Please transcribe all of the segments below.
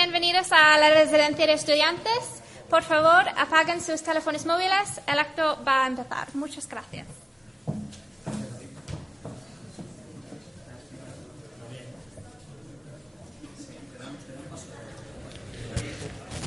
Bienvenidos a la residencia de estudiantes. Por favor, apaguen sus teléfonos móviles. El acto va a empezar. Muchas gracias.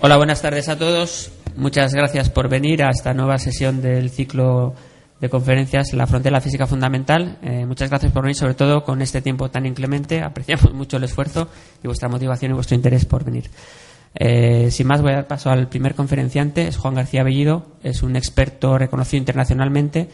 Hola, buenas tardes a todos. Muchas gracias por venir a esta nueva sesión del ciclo de conferencias La frontera física fundamental. Eh, muchas gracias por venir, sobre todo con este tiempo tan inclemente. Apreciamos mucho el esfuerzo y vuestra motivación y vuestro interés por venir. Eh, sin más, voy a dar paso al primer conferenciante. Es Juan García Bellido. Es un experto reconocido internacionalmente,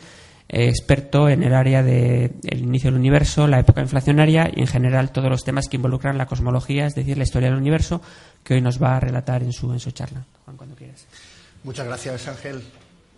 eh, experto en el área del inicio del universo, la época inflacionaria y, en general, todos los temas que involucran la cosmología, es decir, la historia del universo, que hoy nos va a relatar en su, en su charla. Juan, cuando quieras. Muchas gracias, Ángel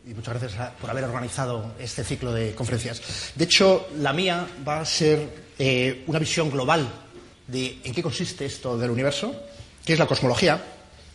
y muchas gracias por haber organizado este ciclo de conferencias. De hecho, la mía va a ser eh, una visión global de en qué consiste esto del universo, qué es la cosmología,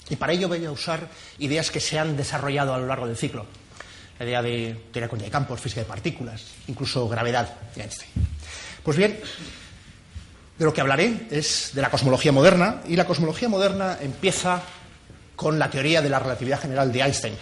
y para ello voy a usar ideas que se han desarrollado a lo largo del ciclo. La idea de teoría de campos, física de partículas, incluso gravedad de Einstein. Pues bien, de lo que hablaré es de la cosmología moderna, y la cosmología moderna empieza con la teoría de la relatividad general de Einstein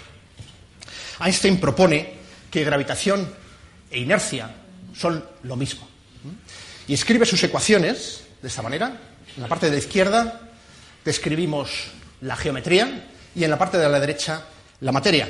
Einstein propone que gravitación e inercia son lo mismo. Y escribe sus ecuaciones de esta manera. En la parte de la izquierda describimos la geometría y en la parte de la derecha la materia.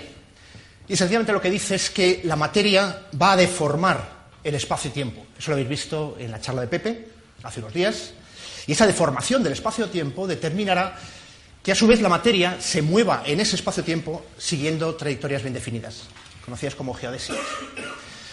Y sencillamente lo que dice es que la materia va a deformar el espacio-tiempo. Eso lo habéis visto en la charla de Pepe hace unos días. Y esa deformación del espacio-tiempo determinará que a su vez la materia se mueva en ese espacio-tiempo siguiendo trayectorias bien definidas, conocidas como geodesias.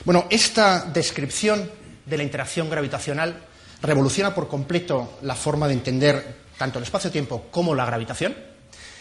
Bueno, esta descripción de la interacción gravitacional revoluciona por completo la forma de entender tanto el espacio-tiempo como la gravitación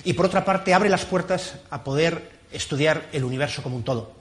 y, por otra parte, abre las puertas a poder estudiar el universo como un todo.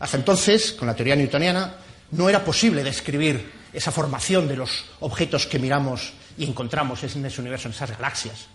Hasta entonces, con la teoría newtoniana, no era posible describir esa formación de los objetos que miramos y encontramos en ese universo, en esas galaxias.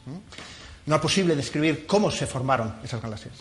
No es posible describir cómo se formaron esas galaxias.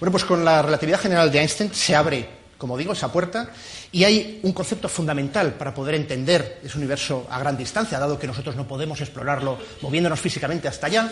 Bueno, pues con la relatividad general de Einstein se abre, como digo, esa puerta y hay un concepto fundamental para poder entender ese universo a gran distancia, dado que nosotros no podemos explorarlo moviéndonos físicamente hasta allá,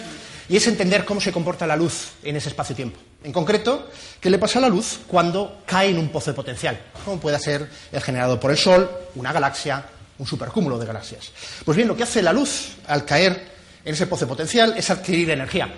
y es entender cómo se comporta la luz en ese espacio-tiempo. En concreto, qué le pasa a la luz cuando cae en un pozo de potencial, como pueda ser el generado por el Sol, una galaxia, un supercúmulo de galaxias. Pues bien, lo que hace la luz al caer en ese pozo potencial es adquirir energía.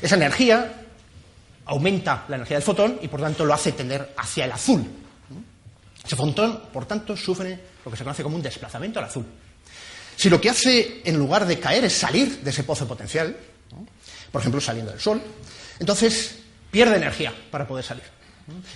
Esa energía aumenta la energía del fotón y por tanto lo hace tender hacia el azul. Ese fotón, por tanto, sufre lo que se conoce como un desplazamiento al azul. Si lo que hace en lugar de caer es salir de ese pozo potencial, por ejemplo saliendo del Sol, entonces pierde energía para poder salir.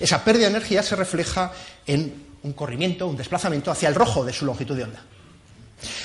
Esa pérdida de energía se refleja en un corrimiento, un desplazamiento hacia el rojo de su longitud de onda.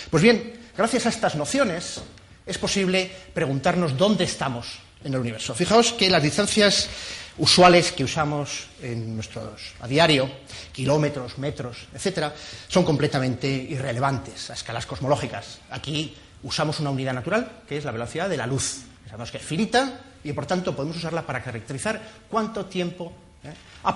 Pues bien, Gracias a estas nociones es posible preguntarnos dónde estamos en el universo. Fijaos que las distancias usuales que usamos en nuestros, a diario, kilómetros, metros, etcétera, son completamente irrelevantes a escalas cosmológicas. Aquí usamos una unidad natural, que es la velocidad de la luz. Sabemos que es finita y, por tanto, podemos usarla para caracterizar cuánto tiempo ¿eh? ha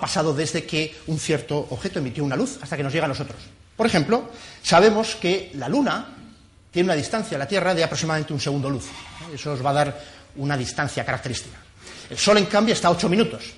pasado desde que un cierto objeto emitió una luz hasta que nos llega a nosotros. Por ejemplo, sabemos que la Luna tiene una distancia a la Tierra de aproximadamente un segundo luz. Eso os va a dar una distancia característica. El Sol, en cambio, está a ocho minutos.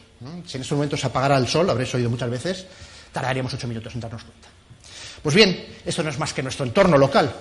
Si en estos momentos se apagara el Sol, habréis oído muchas veces, tardaríamos ocho minutos en darnos cuenta. Pues bien, esto no es más que nuestro entorno local.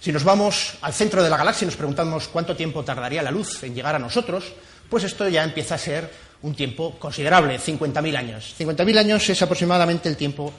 Si nos vamos al centro de la galaxia y nos preguntamos cuánto tiempo tardaría la luz en llegar a nosotros, pues esto ya empieza a ser un tiempo considerable, 50.000 años. 50.000 años es aproximadamente el tiempo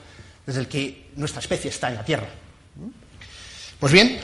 desde el que nuestra especie está en la Tierra. Pues bien,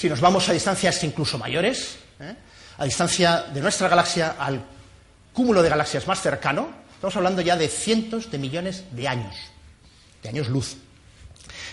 si nos vamos a distancias incluso mayores, ¿eh? a distancia de nuestra galaxia al cúmulo de galaxias más cercano, estamos hablando ya de cientos de millones de años, de años luz.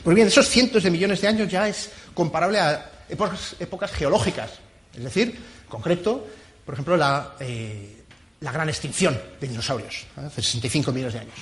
Pues bien, esos cientos de millones de años ya es comparable a épocas, geológicas, es decir, en concreto, por ejemplo, la, eh, gran extinción de dinosaurios, hace 65 millones de años.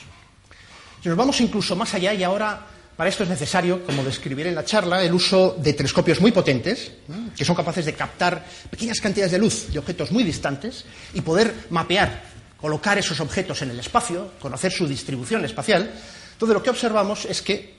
Si nos vamos incluso más allá, y ahora para esto es necesario, como describiré en la charla, el uso de telescopios muy potentes, que son capaces de captar pequeñas cantidades de luz de objetos muy distantes y poder mapear, colocar esos objetos en el espacio, conocer su distribución espacial. Entonces, lo que observamos es que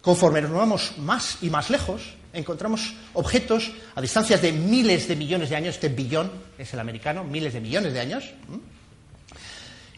conforme nos vamos más y más lejos, encontramos objetos a distancias de miles de millones de años, este billón es el americano, miles de millones de años,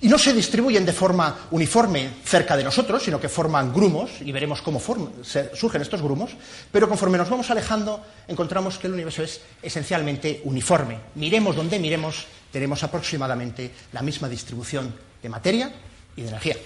y no se distribuyen de forma uniforme cerca de nosotros, sino que forman grumos, y veremos cómo surgen estos grumos, pero conforme nos vamos alejando, encontramos que el universo es esencialmente uniforme. Miremos donde miremos, tenemos aproximadamente la misma distribución de materia y de energía.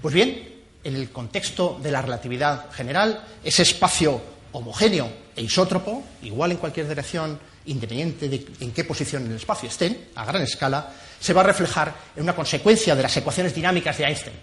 Pues bien, en el contexto de la relatividad general, ese espacio homogéneo e isótropo, igual en cualquier dirección, independiente de en qué posición en el espacio estén, a gran escala, se va a reflejar en una consecuencia de las ecuaciones dinámicas de Einstein,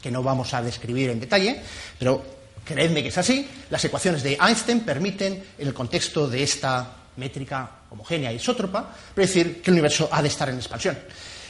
que no vamos a describir en detalle, pero creedme que es así. Las ecuaciones de Einstein permiten, en el contexto de esta métrica homogénea e isótropa, predecir que el universo ha de estar en expansión.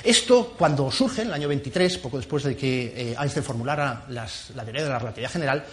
Esto, cuando surge, en el año 23, poco después de que eh, Einstein formulara la teoría de la relatividad general,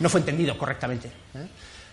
no fue entendido correctamente. ¿eh?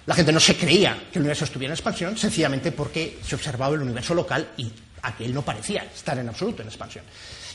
La gente no se creía que el universo estuviera en expansión, sencillamente porque se observaba el universo local y aquel no parecía estar en absoluto en expansión.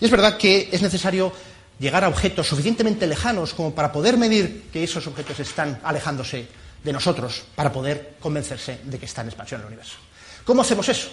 Y es verdad que es necesario llegar a objetos suficientemente lejanos como para poder medir que esos objetos están alejándose de nosotros, para poder convencerse de que está en expansión el universo. ¿Cómo hacemos eso?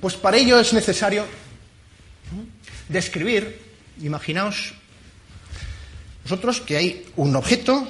Pues para ello es necesario describir, imaginaos nosotros que hay un objeto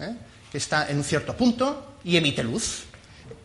¿eh? que está en un cierto punto y emite luz.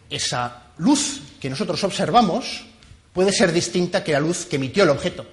Esa luz que nosotros observamos puede ser distinta que la luz que emitió el objeto.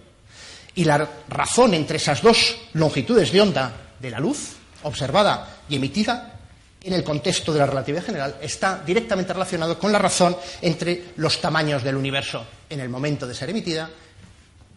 Y la razón entre esas dos longitudes de onda de la luz, observada y emitida, en el contexto de la relatividad general, está directamente relacionado con la razón entre los tamaños del universo en el momento de ser emitida,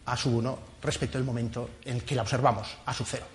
a su 1, respecto al momento en que la observamos, a su 0.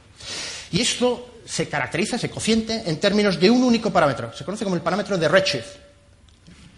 Y esto se caracteriza, ese cociente, en términos de un único parámetro. Se conoce como el parámetro de Redshift,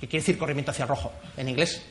que quiere decir corrimiento hacia el rojo en inglés.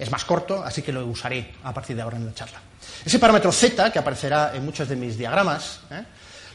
Es más corto, así que lo usaré a partir de ahora en la charla. Ese parámetro Z, que aparecerá en muchos de mis diagramas, ¿eh?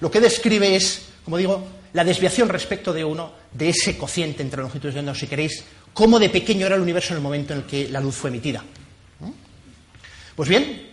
lo que describe es, como digo, la desviación respecto de uno de ese cociente entre longitudes de onda, si queréis, cómo de pequeño era el universo en el momento en el que la luz fue emitida. Pues bien,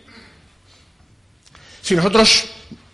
si nosotros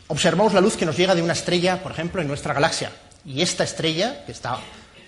observamos la luz que nos llega de una estrella, por ejemplo, en nuestra galaxia, y esta estrella, que está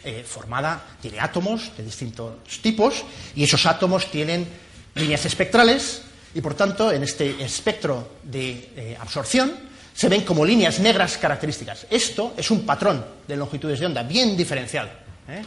eh, formada, tiene átomos de distintos tipos y esos átomos tienen líneas espectrales y por tanto en este espectro de eh, absorción se ven como líneas negras características. Esto es un patrón de longitudes de onda bien diferenciado. ¿eh?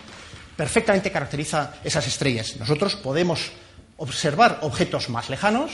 Perfectamente caracteriza esas estrellas. Nosotros podemos observar objetos más lejanos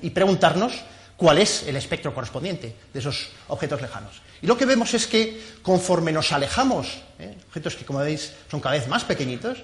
y preguntarnos cuál es el espectro correspondiente de esos objetos lejanos. Y lo que vemos es que conforme nos alejamos, ¿eh? objetos que como veis son cada vez más pequeñitos,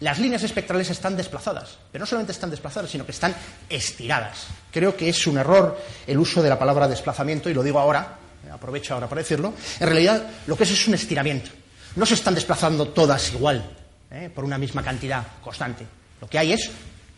las líneas espectrales están desplazadas, pero no solamente están desplazadas, sino que están estiradas. Creo que es un error el uso de la palabra desplazamiento, y lo digo ahora, ¿eh? aprovecho ahora para decirlo. En realidad, lo que es es un estiramiento. No se están desplazando todas igual, ¿eh? por una misma cantidad constante. Lo que hay es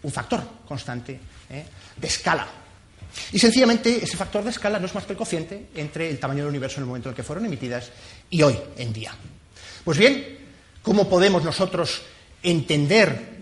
un factor constante de escala y sencillamente ese factor de escala no es más que el cociente entre el tamaño del universo en el momento en el que fueron emitidas y hoy en día. Pues bien, ¿cómo podemos nosotros entender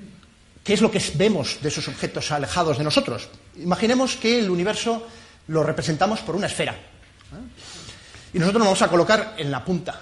qué es lo que vemos de esos objetos alejados de nosotros? Imaginemos que el universo lo representamos por una esfera. ¿eh? Y nosotros nos vamos a colocar en la punta,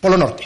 polo norte.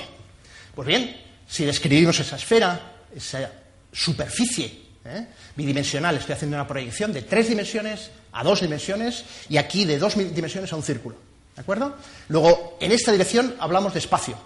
Pues bien, si describimos esa esfera, esa superficie ¿eh? bidimensional, estoy haciendo una proyección de tres dimensiones a dos dimensiones y aquí de dos dimensiones a un círculo. ¿De acuerdo? Luego, en esta dirección hablamos de espacio.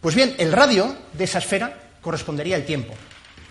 Pues bien, el radio de esa esfera correspondería al tiempo,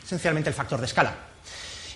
esencialmente el factor de escala.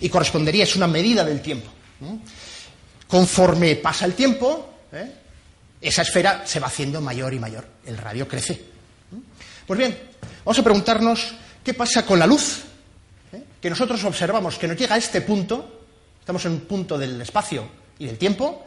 Y correspondería, es una medida del tiempo. Conforme pasa el tiempo, ¿eh? esa esfera se va haciendo mayor y mayor, el radio crece. Pues bien, vamos a preguntarnos qué pasa con la luz, que nosotros observamos que nos llega a este punto, estamos en un punto del espacio y del tiempo,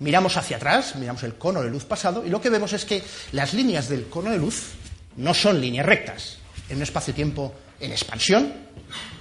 miramos hacia atrás, miramos el cono de luz pasado, y lo que vemos es que las líneas del cono de luz no son líneas rectas. En un espacio-tiempo en expansión,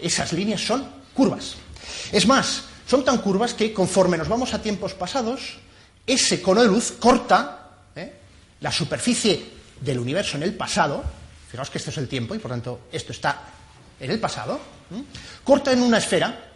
esas líneas son curvas. Es más, son tan curvas que conforme nos vamos a tiempos pasados, ese cono de luz corta ¿eh? la superficie del universo en el pasado, fijaos que este es el tiempo y por tanto esto está en el pasado, corta en una esfera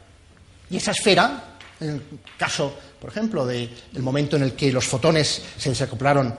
y esa esfera, en el caso, por ejemplo, del momento en el que los fotones se desacoplaron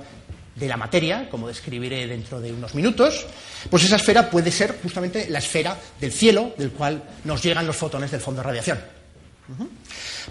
de la materia, como describiré dentro de unos minutos, pues esa esfera puede ser justamente la esfera del cielo del cual nos llegan los fotones del fondo de radiación.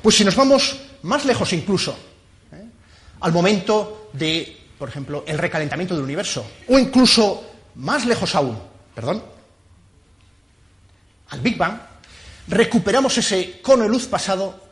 Pues si nos vamos más lejos incluso, ¿eh? al momento de, por ejemplo, el recalentamiento del universo, o incluso más lejos aún, perdón, al Big Bang, recuperamos ese cono de luz pasado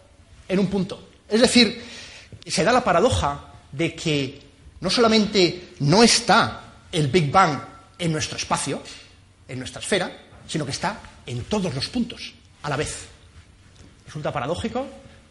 en un punto. Es decir, se da la paradoja de que no solamente no está el Big Bang en nuestro espacio, en nuestra esfera, sino que está en todos los puntos a la vez. Resulta paradójico,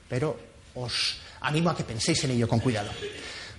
pero os animo a que penséis en ello con cuidado.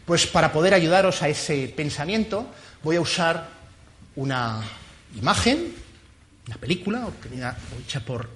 Pues para poder ayudaros a ese pensamiento voy a usar una imagen, una película obtenida hecha por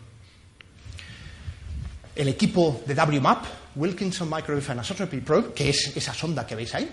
el equipo de WMAP, Wilkinson Microwave Anisotropy Probe, que es esa sonda que veis ahí.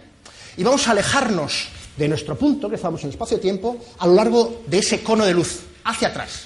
Y vamos a alejarnos de nuestro punto, que estamos en espacio-tiempo, a lo largo de ese cono de luz, hacia atrás.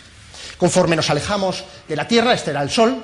Conforme nos alejamos de la Tierra, este era el Sol,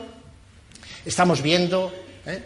estamos viendo ¿eh?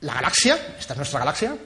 la galaxia, esta es nuestra galaxia,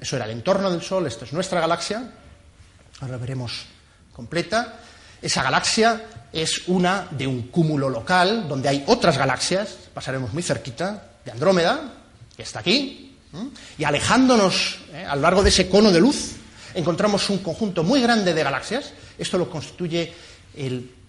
eso era el entorno del Sol, esta es nuestra galaxia, ahora veremos completa. Esa galaxia es una de un cúmulo local donde hay otras galaxias, pasaremos muy cerquita, de Andrómeda, que está aquí, y alejándonos ¿eh? a lo largo de ese cono de luz, encontramos un conjunto muy grande de galaxias. Esto lo constituye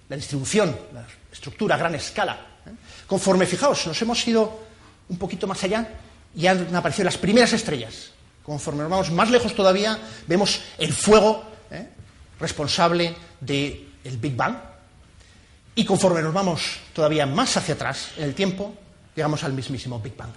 la distribución, la estructura a gran escala. ¿eh? Conforme, fijaos, nos hemos ido un poquito más allá y han aparecido las primeras estrellas. Conforme nos vamos más lejos todavía, vemos el fuego ¿eh? responsable del Big Bang. Y conforme nos vamos todavía más hacia atrás en el tiempo, llegamos al mismísimo Big Bang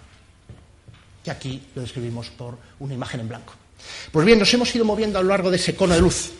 que aquí lo describimos por una imagen en blanco. Pues bien, nos hemos ido moviendo a lo largo de ese cono de luz.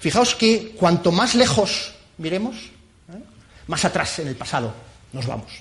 Fijaos que cuanto más lejos miremos, ¿eh? más atrás en el pasado nos vamos.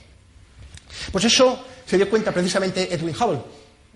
Pues eso se dio cuenta precisamente Edwin Hubble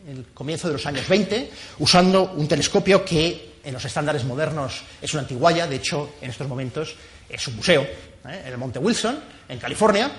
el comienzo de los años 20, usando un telescopio que en los estándares modernos es una antiguaya, de hecho en estos momentos es un museo ¿eh? en el Monte Wilson, en California,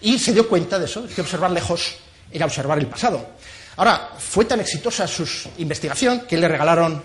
y se dio cuenta de eso, que observar lejos era observar el pasado. Ahora, fue tan exitosa su investigación que le regalaron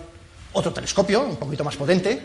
otro telescopio, un poquito más potente,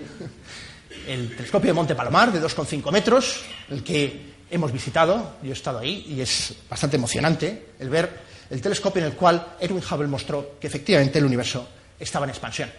el telescopio de Monte Palomar, de 2,5 metros, el que hemos visitado, yo he estado ahí, y es bastante emocionante el ver el telescopio en el cual Edwin Hubble mostró que efectivamente el universo estaba en expansión.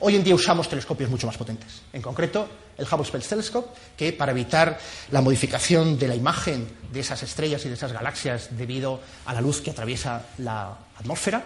Hoy en día usamos telescopios mucho más potentes, en concreto el Hubble Space Telescope, que para evitar la modificación de la imagen de esas estrellas y de esas galaxias debido a la luz que atraviesa la atmósfera,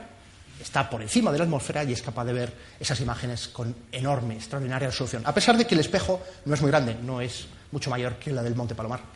está por encima de la atmósfera y es capaz de ver esas imágenes con enorme, extraordinaria resolución, a pesar de que el espejo no es muy grande, no es mucho mayor que la del Monte Palomar.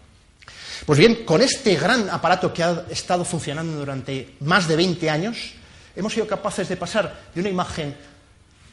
Pues bien, con este gran aparato que ha estado funcionando durante más de 20 años, hemos sido capaces de pasar de una imagen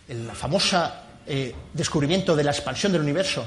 el famoso eh, descubrimiento de la expansión del universo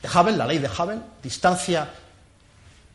de Hubble, la ley de Hubble, distancia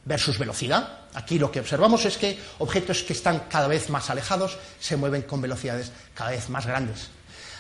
versus velocidad. Aquí lo que observamos es que objetos que están cada vez más alejados se mueven con velocidades cada vez más grandes.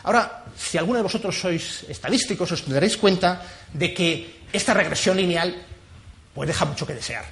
Ahora, si alguno de vosotros sois estadísticos, os daréis cuenta de que esta regresión lineal pues deja mucho que desear.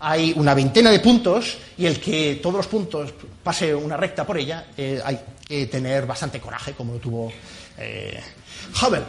Hay una veintena de puntos y el que todos los puntos pase una recta por ella eh, hay que tener bastante coraje, como lo tuvo eh, Hubble.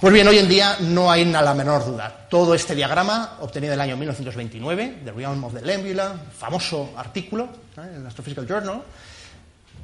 Pues bien, hoy en día no hay la menor duda. Todo este diagrama, obtenido en el año 1929, The Realm of the Nebula, famoso artículo en el Astrophysical Journal,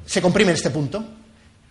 se comprime en este punto.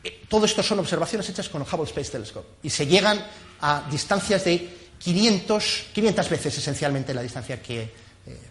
Eh, todo esto son observaciones hechas con el Hubble Space Telescope y se llegan a distancias de 500, 500 veces esencialmente la distancia que eh,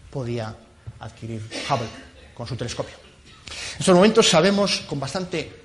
podía adquirir Hubble con su telescopio. En estos momentos sabemos con bastante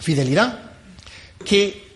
fidelidad que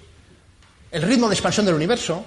el ritmo de expansión del universo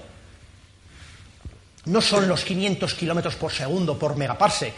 no son los 500 kilómetros por segundo por megaparsec.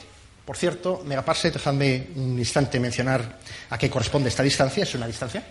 Por cierto, megaparsec, dejadme un instante mencionar a qué corresponde esta distancia, es una distancia.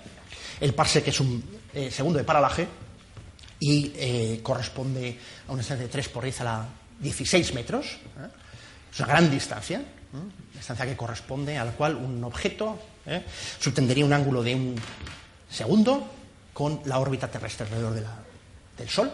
El parsec es un eh, segundo de paralaje y eh, corresponde a una distancia de 3 por 10 a la 16 metros. ¿eh? Es una gran distancia, una distancia que corresponde a la cual un objeto subtendería un ángulo de un segundo con la órbita terrestre alrededor del Sol.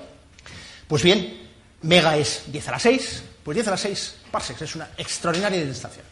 Pues bien, mega es 10 a la 6, pues 10 a la 6 parsecs es una extraordinaria distancia.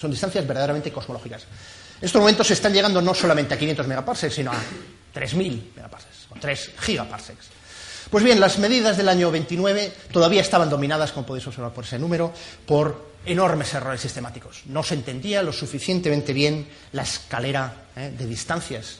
Son distancias verdaderamente cosmológicas. En estos momentos se están llegando no solamente a 500 megaparsecs, sino a 3.000 megaparsecs, 3 gigaparsecs. Pues bien, las medidas del año 29 todavía estaban dominadas, como podéis observar por ese número, por enormes errores sistemáticos. No se entendía lo suficientemente bien la escalera ¿eh? de distancias.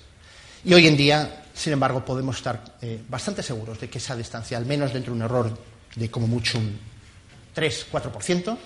Y hoy en día, sin embargo, podemos estar eh, bastante seguros de que esa distancia, al menos dentro de un error de como mucho un 3-4%,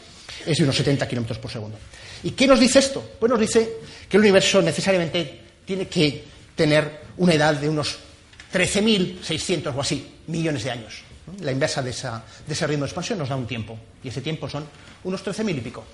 es de unos 70 kilómetros por segundo. ¿Y qué nos dice esto? Pues nos dice que el universo necesariamente tiene que tener una edad de unos 13.600 o así millones de años. La inversa de, ese ritmo de expansión nos da un tiempo, y ese tiempo son unos 13.000 y pico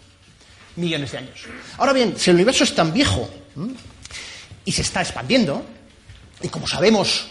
millones de años. Ahora bien, si el universo es tan viejo y se está expandiendo, y como sabemos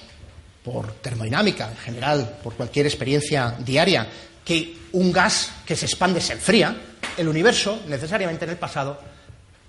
por termodinámica en general, por cualquier experiencia diaria, que un gas que se expande se enfría, el universo necesariamente en el pasado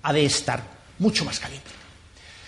ha de estar mucho más caliente.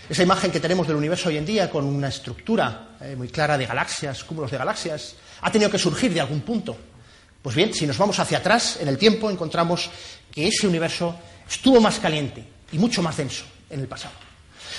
Esa imagen que tenemos del universo hoy en día, con una estructura eh, muy clara de galaxias, cúmulos de galaxias, ha tenido que surgir de algún punto. Pues bien, si nos vamos hacia atrás en el tiempo, encontramos que ese universo estuvo más caliente y mucho más denso en el pasado.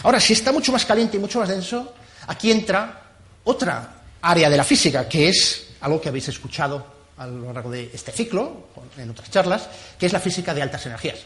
Ahora, si está mucho más caliente y mucho más denso, aquí entra otra área de la física, que es algo que habéis escuchado a lo largo de este ciclo, en otras charlas, que es la física de altas energías.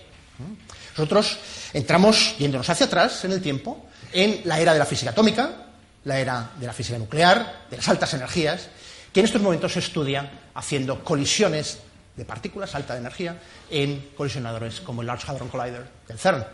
Nosotros entramos, yéndonos hacia atrás en el tiempo, en la era de la física atómica, la era de la física nuclear, de las altas energías, que en estos momentos se estudia haciendo colisiones de partículas alta de energía en colisionadores como el Large Hadron Collider del CERN,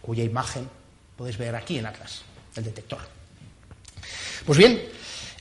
cuya imagen podéis ver aquí en Atlas, el detector. Pues bien,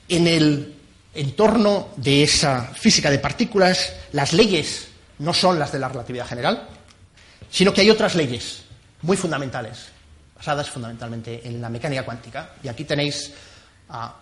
en el entorno de esa física de partículas, las leyes no son las de la relatividad general, sino que hay otras leyes muy fundamentales, basadas fundamentalmente en la mecánica cuántica. Y aquí tenéis a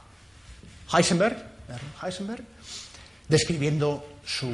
Heisenberg, Heisenberg describiendo su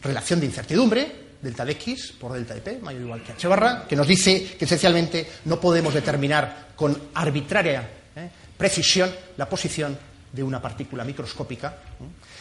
relación de incertidumbre, delta de x por delta de p, mayor o igual que h barra, que nos dice que esencialmente no podemos determinar con arbitraria ¿eh? precisión la posición de una partícula microscópica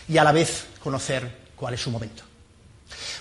y a la vez conocer cuál es su momento.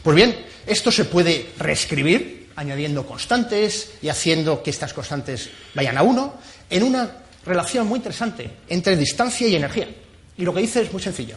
Pues bien, esto se puede reescribir añadiendo constantes y haciendo que estas constantes vayan a uno en una relación muy interesante entre distancia y energía. Y lo que dice es muy sencillo.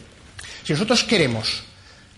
Si nosotros queremos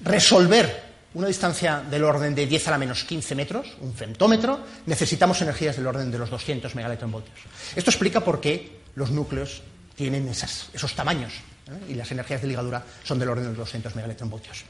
resolver una distancia del orden de 10 a la menos 15 metros, un femtómetro, necesitamos energías del orden de los 200 megaelectronvoltios. Esto explica por qué los núcleos tienen esos tamaños ¿eh? y las energías de ligadura son del orden de los 200 megaelectronvoltios.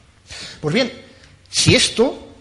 Pues bien, si esto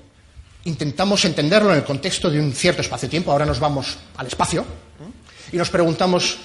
intentamos entenderlo en el contexto de un cierto espacio-tiempo, ahora nos vamos al espacio y nos preguntamos,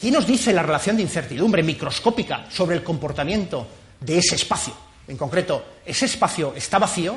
¿qué nos dice la relación de incertidumbre microscópica sobre el comportamiento de ese espacio? En concreto, ¿ese espacio está vacío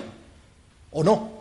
o no?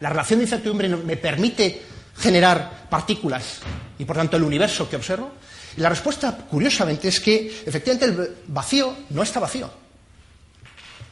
La relación de incertidumbre me permite generar partículas y, por tanto, el universo que observo. Y la respuesta, curiosamente, es que efectivamente el vacío no está vacío.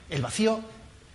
El vacío,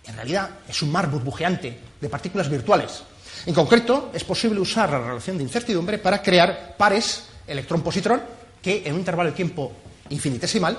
en realidad, es un mar burbujeante de partículas virtuales. En concreto, es posible usar la relación de incertidumbre para crear pares electrón-positrón que, en un intervalo de tiempo infinitesimal,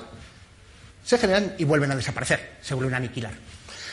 se generan y vuelven a desaparecer, se vuelven a aniquilar.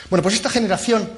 Bueno, pues esta generación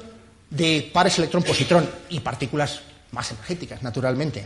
de pares electrón-positrón y partículas más energéticas, naturalmente,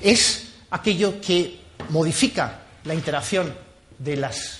es aquello que modifica la interacción de las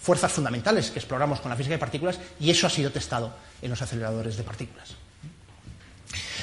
fuerzas fundamentales que exploramos con la física de partículas y eso ha sido testado en los aceleradores de partículas.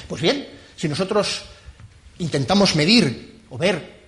Pues bien, si nosotros intentamos medir o ver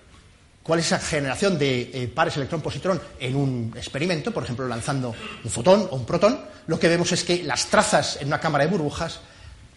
cuál es la generación de eh, pares electrón-positrón en un experimento, por ejemplo, lanzando un fotón o un protón, lo que vemos es que las trazas en una cámara de burbujas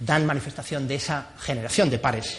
dan manifestación de esa generación de pares,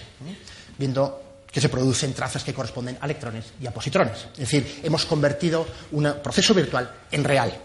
viendo que se producen trazas que corresponden a electrones y a positrones. Es decir, hemos convertido un proceso virtual en real.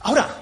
Ahora,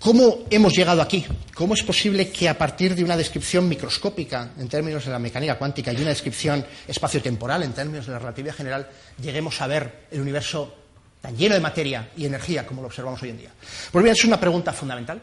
¿Cómo hemos llegado aquí? ¿Cómo es posible que a partir de una descripción microscópica en términos de la mecánica cuántica y una descripción espaciotemporal en términos de la relatividad general lleguemos a ver el universo tan lleno de materia y energía como lo observamos hoy en día? Pues bien, es una pregunta fundamental.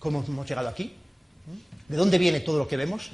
¿Cómo hemos llegado aquí? ¿De dónde viene todo lo que vemos?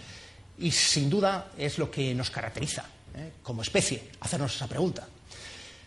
Y sin duda es lo que nos caracteriza ¿eh? como especie, hacernos esa pregunta.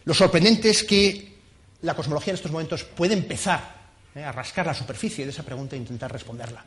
Lo sorprendente es que la cosmología en estos momentos puede empezar ¿eh? a rascar la superficie de esa pregunta e intentar responderla.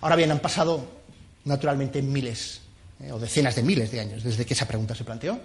Ahora bien, han pasado naturalmente miles ¿eh? o decenas de miles de años desde que esa pregunta se planteó.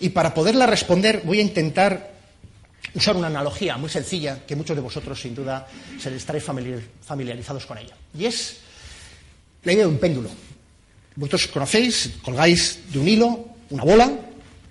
Y para poderla responder voy a intentar usar una analogía muy sencilla que muchos de vosotros sin duda se estaréis familiarizados con ella. Y es la idea de un péndulo. Vosotros conocéis, colgáis de un hilo una bola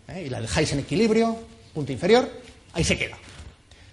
¿eh? y la dejáis en equilibrio, punto inferior, ahí se queda.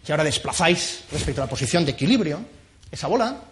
Si ahora desplazáis respecto a la posición de equilibrio, esa bola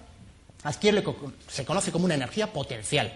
adquiere lo que se conoce como una energía potencial,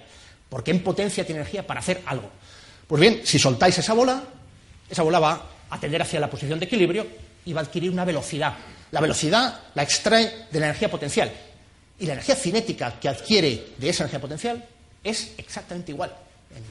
porque en potencia tiene energía para hacer algo. Pues bien, si soltáis esa bola, esa bola va a tender hacia la posición de equilibrio y va a adquirir una velocidad. La velocidad la extrae de la energía potencial. Y la energía cinética que adquiere de esa energía potencial es exactamente igual en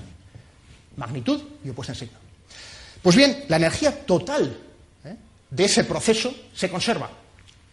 magnitud y opuesta en signo. Pues bien, la energía total de ese proceso se conserva.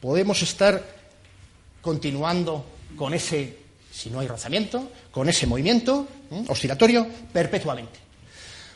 Podemos estar continuando con ese, si no hay rozamiento, con ese movimiento oscilatorio perpetuamente.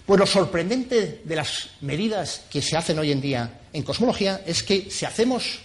Pues lo sorprendente de las medidas que se hacen hoy en día en cosmología es que si hacemos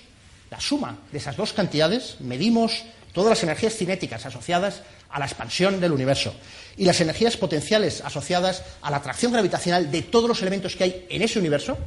la suma de esas dos cantidades, medimos todas las energías cinéticas asociadas a la expansión del universo y las energías potenciales asociadas a la atracción gravitacional de todos los elementos que hay en ese universo,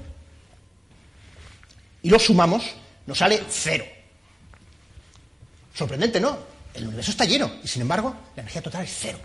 y lo sumamos, nos sale cero. Sorprendente, ¿no? El universo está lleno y sin embargo la energía total es cero.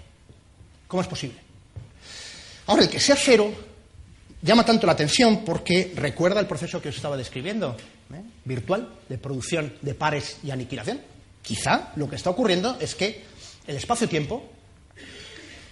¿Cómo es posible? Ahora, el que sea cero llama tanto la atención porque recuerda el proceso que os estaba describiendo, ¿eh? virtual, de producción de pares y aniquilación. Quizá lo que está ocurriendo es que el espacio-tiempo,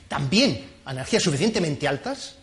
también a energías suficientemente altas,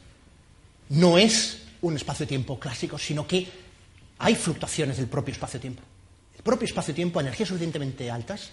no es un espacio-tiempo clásico, sino que hay fluctuaciones del propio espacio-tiempo. El propio espacio-tiempo a energías suficientemente altas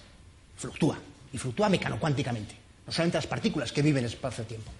fluctúa, y fluctúa mecanocuánticamente, no solamente las partículas que viven en el espacio-tiempo.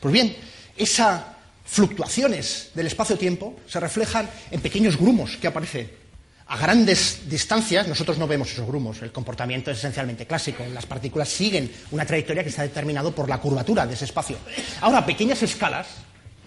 Pues bien, esas fluctuaciones del espacio-tiempo se reflejan en pequeños grumos que aparecen a grandes distancias, nosotros no vemos esos grumos, el comportamiento es esencialmente clásico, las partículas siguen una trayectoria que está determinada por la curvatura de ese espacio. Ahora, a pequeñas escalas,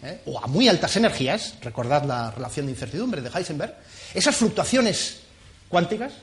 ¿eh? o a muy altas energías, recordad la relación de incertidumbre de Heisenberg, esas fluctuaciones cuánticas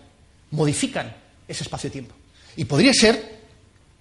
modifican ese espacio-tiempo. Y podría ser,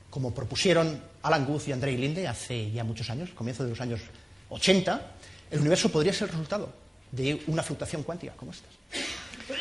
como propusieron Alan Guth y Andrei Linde hace ya muchos años, comienzo de los años 80, el universo podría ser el resultado de una fluctuación cuántica como esta.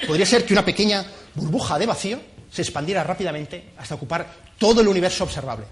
Podría ser que una pequeña burbuja de vacío se expandiera rápidamente hasta ocupar todo el universo observable.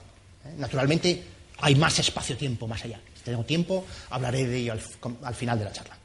¿eh? Naturalmente, hay más espacio-tiempo más allá. Si tengo tiempo, hablaré de ello al, final de la charla.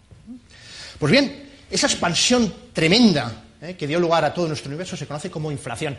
Pues bien, esa expansión tremenda eh, que dio lugar a todo nuestro universo se conoce como inflación.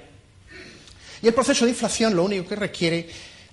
Y el proceso de inflación lo único que requiere,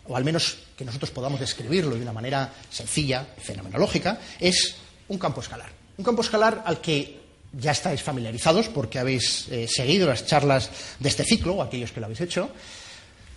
o al menos que nosotros podamos describirlo de una manera sencilla, fenomenológica, es un campo escalar. Un campo escalar al que ya estáis familiarizados porque habéis eh, seguido las charlas de este ciclo, o aquellos que lo habéis hecho,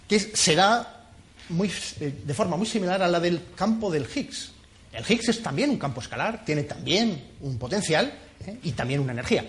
que se da eh, de forma muy similar a la del campo del Higgs. El Higgs es también un campo escalar, tiene también un potencial ¿eh? y también una energía.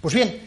Pues bien,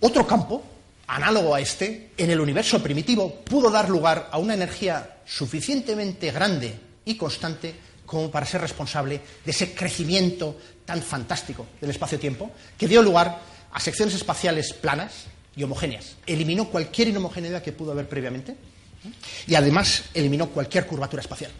otro campo, análogo a este, en el universo primitivo, pudo dar lugar a una energía suficientemente grande y constante como para ser responsable de ese crecimiento tan fantástico del espacio-tiempo, que dio lugar a secciones espaciales planas y homogéneas. Eliminó cualquier inhomogeneidad que pudo haber previamente y además eliminó cualquier curvatura espacial.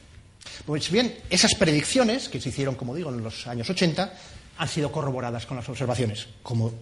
Pues bien, esas predicciones, que se hicieron, como digo, en los años 80, han sido corroboradas con las observaciones, como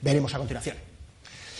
veremos a continuación.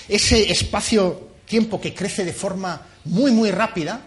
Ese espacio-tiempo que crece de forma muy, muy rápida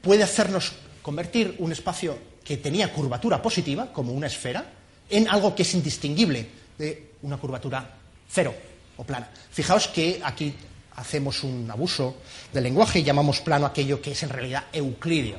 puede hacernos convertir un espacio que tenía curvatura positiva, como una esfera, en algo que es indistinguible de una curvatura cero o plana. Fijaos que aquí hacemos un abuso del lenguaje y llamamos plano aquello que es en realidad euclidio.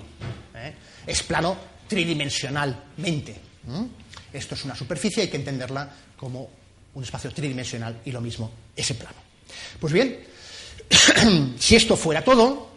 ¿eh? Es plano tridimensionalmente. Esto es una superficie, hay que entenderla como un espacio tridimensional y lo mismo ese plano. Pues bien, si esto fuera todo,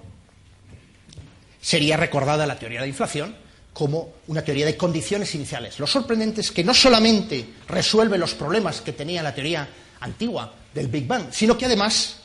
sería recordada la teoría de la inflación como una teoría de condiciones iniciales. Lo sorprendente es que no solamente resuelve los problemas que tenía la teoría antigua del Big Bang, sino que además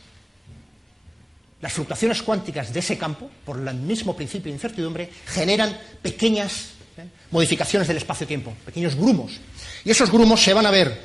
las fluctuaciones cuánticas de ese campo, por el mismo principio de incertidumbre, generan pequeñas ¿eh? modificaciones del espacio-tiempo, pequeños grumos. Y esos grumos se van a ver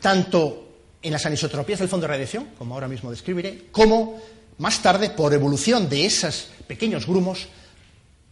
tanto en las anisotropías del fondo de radiación, como ahora mismo describiré, como más tarde, por evolución de esos pequeños grumos,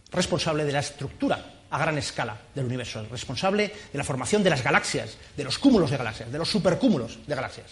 responsable de la estructura a gran escala del universo, responsable de la formación de las galaxias, de los cúmulos de galaxias, de los supercúmulos de galaxias.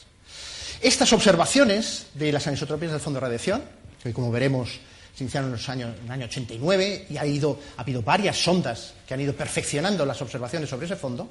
Estas observaciones de las anisotropías del fondo de radiación, que como veremos se iniciaron en, los años, en el año 89 y ha, ido, ha habido varias sondas que han ido perfeccionando las observaciones sobre ese fondo,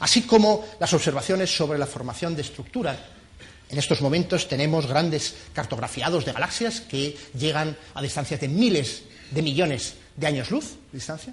así como las observaciones sobre la formación de estructura. En estos momentos tenemos grandes cartografiados de galaxias que llegan a distancias de miles de millones de años luz de distancia.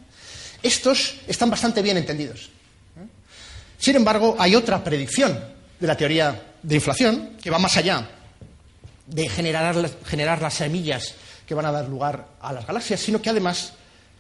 Estos están bastante bien entendidos. Sin embargo, hay otra predicción de la teoría de inflación que va más allá de generar, generar las semillas que van a dar lugar a las galaxias, sino que además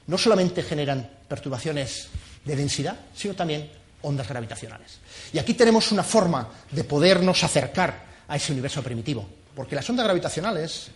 no solamente generan perturbaciones de densidad, sino también ondas gravitacionales. Y aquí tenemos una forma de podernos acercar a ese universo primitivo, porque las ondas gravitacionales,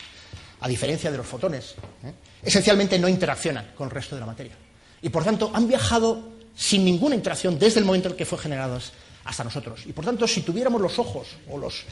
a diferencia de los fotones, ¿eh? esencialmente no interaccionan con el resto de la materia. Y por tanto han viajado sin ninguna interacción desde el momento en que fueron generados hasta nosotros. Y por tanto, si tuviéramos los ojos o los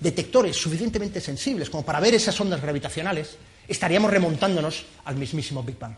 detectores suficientemente sensibles como para ver esas ondas gravitacionales, estaríamos remontándonos al mismísimo Big Bang.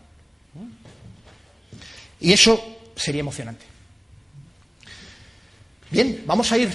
Y eso sería emocionante. Bien, vamos a ir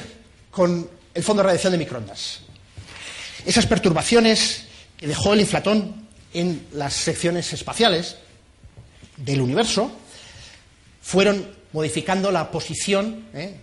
con el fondo de radiación de microondas. Esas perturbaciones que dejó el inflatón en las secciones espaciales del universo fueron modificando la posición ¿eh?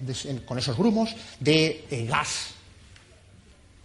con esos grumos de eh, gas,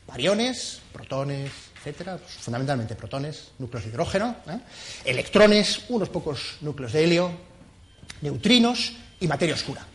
bariones, protones, etcétera, fundamentalmente protones, núcleos de hidrógeno, ¿eh? electrones, unos pocos núcleos de helio, neutrinos y materia oscura.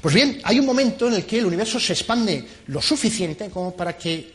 Pues bien, hay un momento en el que el universo se expande lo suficiente como para que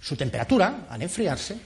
su temperatura, al enfriarse,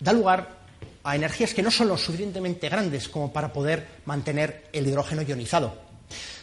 da lugar a energías que no son lo suficientemente grandes como para poder mantener el hidrógeno ionizado.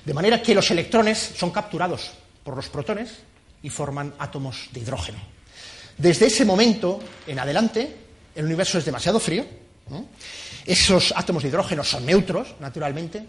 De manera que los electrones son capturados por los protones y forman átomos de hidrógeno. Desde ese momento en adelante, el universo es demasiado frío, esos átomos de hidrógeno son neutros, naturalmente,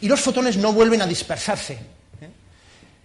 y los fotones no vuelven a dispersarse. ¿eh?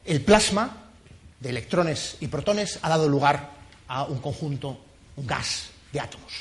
El plasma de electrones y protones ha dado lugar a un conjunto, un gas de átomos.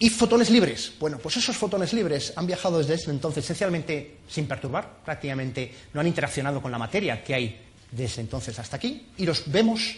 ¿Y fotones libres? Bueno, pues esos fotones libres han viajado desde ese entonces esencialmente sin perturbar, prácticamente no han interaccionado con la materia que hay desde entonces hasta aquí, y los vemos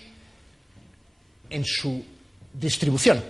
en su distribución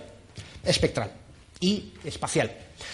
espectral y espacial.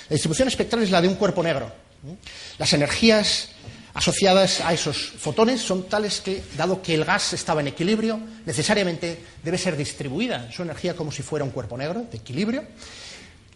La distribución espectral es la de un cuerpo negro. Las energías asociadas a esos fotones son tales que, dado que el gas estaba en equilibrio, necesariamente debe ser distribuida su energía como si fuera un cuerpo negro de equilibrio,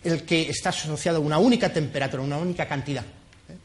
el que está asociado a una única temperatura, una única cantidad. ¿eh?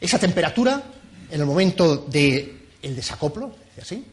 Esa temperatura, en el momento del desacoplo, así,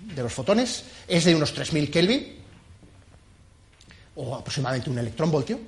de los fotones, es de unos 3.000 Kelvin, o aproximadamente un electronvoltio,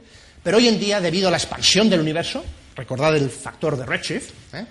pero hoy en día, debido a la expansión del universo, recordad el factor de redshift, ¿eh?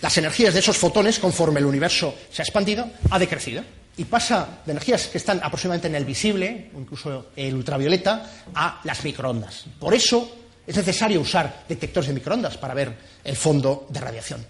las energías de esos fotones, conforme el universo se ha expandido, ha decrecido y pasa de energías que están aproximadamente en el visible, incluso el ultravioleta, a las microondas. Por eso es necesario usar detectores de microondas para ver el fondo de radiación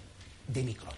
de microondas.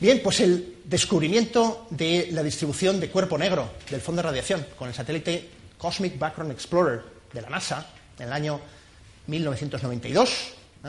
Bien, pues el descubrimiento de la distribución de cuerpo negro del fondo de radiación con el satélite Cosmic Background Explorer de la NASA en el año 1992, ¿eh?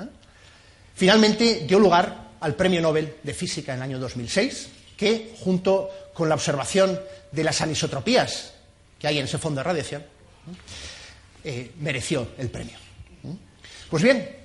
finalmente dio lugar al Premio Nobel de Física en el año 2006, que, junto con la observación de las anisotropías que hay en ese fondo de radiación, eh, mereció el premio. Pues bien,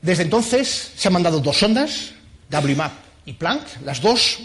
desde entonces se han mandado dos sondas, WMAP y Planck, las dos,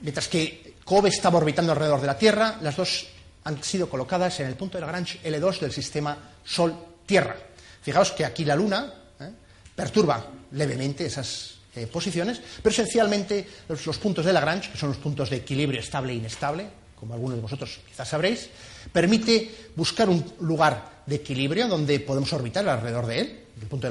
mientras que COBE estaba orbitando alrededor de la Tierra, las dos han sido colocadas en el punto de Lagrange L2 del sistema Sol-Tierra. Fijaos que aquí la Luna ¿eh? perturba levemente esas eh, posiciones, pero esencialmente los, los, puntos de Lagrange, que son los puntos de equilibrio estable e inestable, como algunos de vosotros quizás sabréis, permite buscar un lugar de equilibrio donde podemos orbitar alrededor de él, el punto de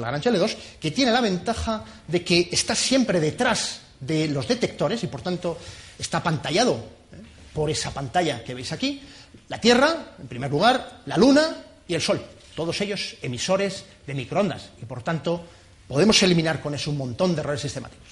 Lagrange L2, que tiene la ventaja de que está siempre detrás de los detectores y por tanto está pantallado ¿eh? por esa pantalla que veis aquí, la Tierra, en primer lugar, la Luna y el Sol, todos ellos emisores de microondas y por tanto podemos eliminar con eso un montón de errores sistemáticos.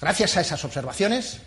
Gracias a esas observaciones ¿eh?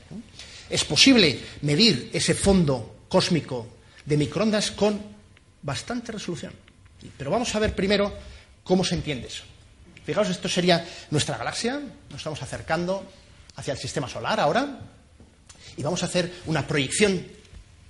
es posible medir ese fondo cósmico de microondas con bastante resolución. Pero vamos a ver primero cómo se entiende eso. Fijaos, esto sería nuestra galaxia, nos estamos acercando hacia el sistema solar ahora, y vamos a hacer una proyección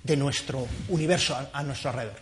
de nuestro universo a, nuestro alrededor.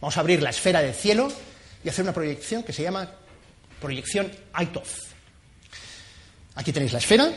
Vamos a abrir la esfera del cielo y hacer una proyección que se llama proyección Aitoth. Aquí tenéis la esfera,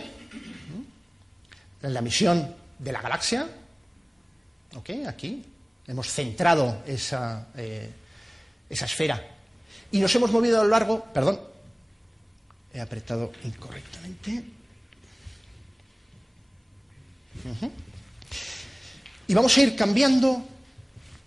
la misión de la galaxia. ¿Ok? Aquí hemos centrado esa, eh, esa esfera y nos hemos movido a lo largo. Perdón, he apretado incorrectamente. Y vamos a ir cambiando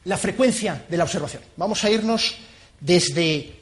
la frecuencia de la observación. Vamos a irnos desde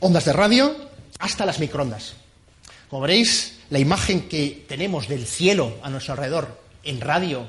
ondas de radio hasta las microondas. Como veréis, la imagen que tenemos del cielo a nuestro alrededor en radio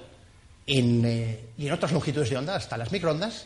eh, y en otras longitudes de onda, hasta las microondas,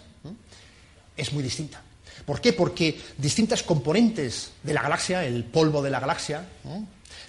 es muy distinta. ¿Por qué? Porque distintas componentes de la galaxia, el polvo de la galaxia.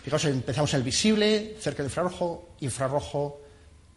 Fijaos, empezamos el visible, cerca del infrarrojo, infrarrojo,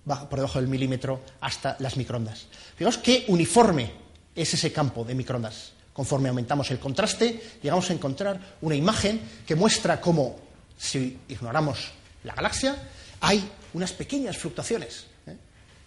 por debajo del milímetro, hasta las microondas. Fijaos qué uniforme es ese campo de microondas. Conforme aumentamos el contraste, llegamos a encontrar una imagen que muestra cómo si ignoramos la galaxia, hay unas pequeñas fluctuaciones ¿eh?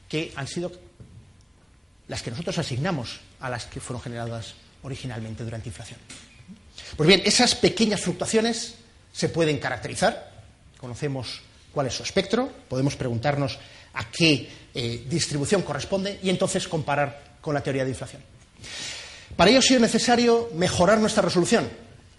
que han sido las que nosotros asignamos a las que fueron generadas originalmente durante inflación. Pues bien, esas pequeñas fluctuaciones se pueden caracterizar, conocemos cuál es su espectro, podemos preguntarnos a qué eh, distribución corresponde y entonces comparar con la teoría de inflación. Para ello ha sido necesario mejorar nuestra resolución.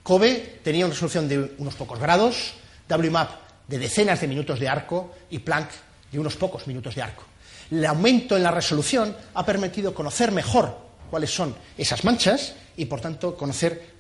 COBE tenía una resolución de unos pocos grados, WMAP de decenas de minutos de arco y Planck de unos pocos minutos de arco. El aumento en la resolución ha permitido conocer mejor cuáles son esas manchas y, por tanto, conocer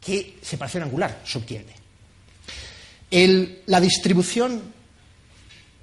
qué separación angular subtiende. El, la distribución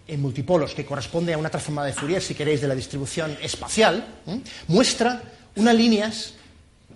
en multipolos, que corresponde a una transformada de Fourier, si queréis, de la distribución espacial, ¿eh? muestra unas líneas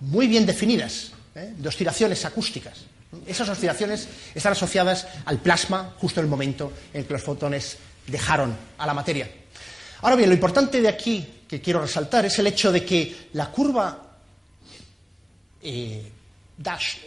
muy bien definidas ¿eh? de oscilaciones acústicas. Esas oscilaciones están asociadas al plasma justo en el momento en que los fotones dejaron a la materia. Ahora bien, lo importante de aquí que quiero resaltar es el hecho de que la curva eh, dash,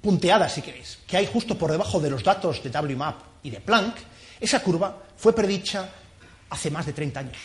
punteada, si queréis, que hay justo por debajo de los datos de WMAP y de Planck, esa curva fue predicha hace más de 30 años.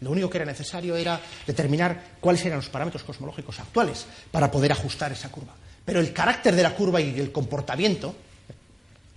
Lo único que era necesario era determinar cuáles eran los parámetros cosmológicos actuales para poder ajustar esa curva. Pero el carácter de la curva y el comportamiento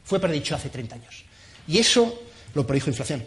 fue predicho hace 30 años. Y eso lo predijo inflación.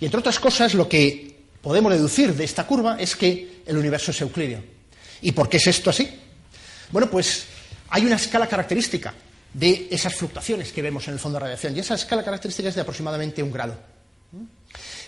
Y entre otras cosas, lo que podemos deducir de esta curva es que el universo es euclídeo. ¿Y por qué es esto así? Bueno, pues hay una escala característica de esas fluctuaciones que vemos en el fondo de radiación. Y esa escala característica es de aproximadamente un grado.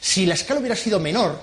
Si la escala hubiera sido menor,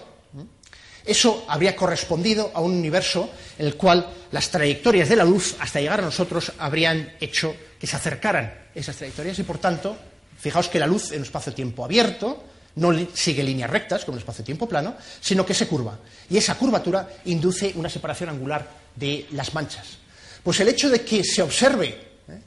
eso habría correspondido a un universo en el cual las trayectorias de la luz hasta llegar a nosotros habrían hecho que se acercaran esas trayectorias y, por tanto, fijaos que la luz en un espacio-tiempo abierto no sigue líneas rectas como el espacio-tiempo plano, sino que se curva. Y esa curvatura induce una separación angular de las manchas. Pues el hecho de que se observe ¿eh?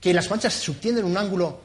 que las manchas subtienden un ángulo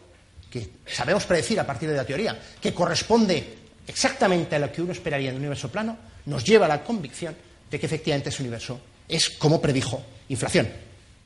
que sabemos predecir a partir de la teoría, que corresponde exactamente a lo que uno esperaría en un universo plano, nos lleva a la convicción de que efectivamente ese universo es como predijo inflación,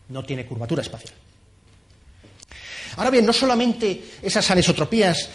no tiene curvatura espacial. Ahora bien, no solamente esas anisotropías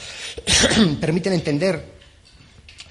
permiten entender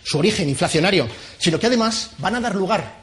su origen inflacionario, sino que además van a dar lugar,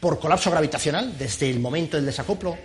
por colapso gravitacional, desde el momento del desacoplo,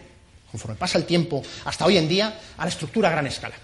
conforme pasa el tiempo, hasta hoy en día, a la estructura a gran escala.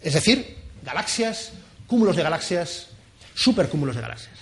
Es decir, galaxias cúmulos de galaxias, supercúmulos de galaxias.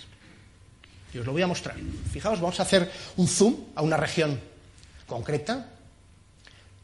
Y os lo voy a mostrar. Fijaos, vamos a hacer un zoom a una región concreta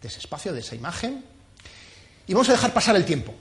de ese espacio, de esa imagen, y vamos a dejar pasar el tiempo.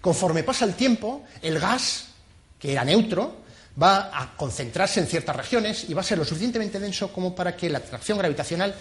Conforme pasa el tiempo, el gas, que era neutro, va a concentrarse en ciertas regiones y va a ser lo suficientemente denso como para que la atracción gravitacional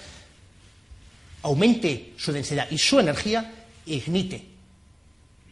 aumente su densidad y su energía e ignite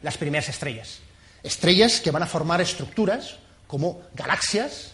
las primeras estrellas. Estrellas que van a formar estructuras como galaxias,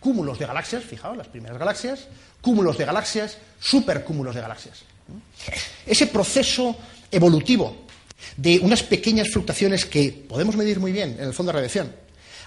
cúmulos de galaxias, fijaos, las primeras galaxias, cúmulos de galaxias, supercúmulos de galaxias. Ese proceso evolutivo de unas pequeñas fluctuaciones que podemos medir muy bien en el fondo de radiación,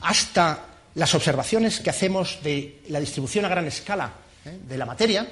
hasta las observaciones que hacemos de la distribución a gran escala ¿eh? de la materia,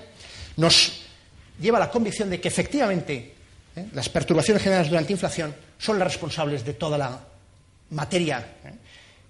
nos lleva a la convicción de que efectivamente ¿eh? las perturbaciones generadas durante inflación son las responsables de toda la materia ¿eh?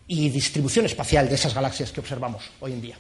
y distribución espacial de esas galaxias que observamos hoy en día.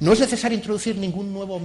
No es necesario introducir ningún nuevo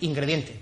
ingrediente.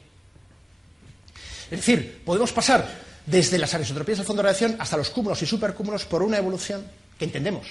Es decir, podemos pasar desde las anisotropías del fondo de radiación hasta los cúmulos y supercúmulos por una evolución que entendemos.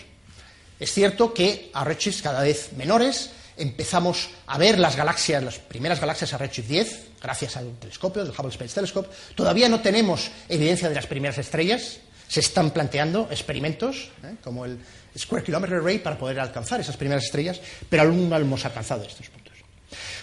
Es cierto que a redshifts cada vez menores empezamos a ver las galaxias, las primeras galaxias a redshift 10, gracias al telescopio, del Hubble Space Telescope. Todavía no tenemos evidencia de las primeras estrellas. Se están planteando experimentos, ¿eh? como el Square Kilometer Array, para poder alcanzar esas primeras estrellas, pero aún no hemos alcanzado estos puntos.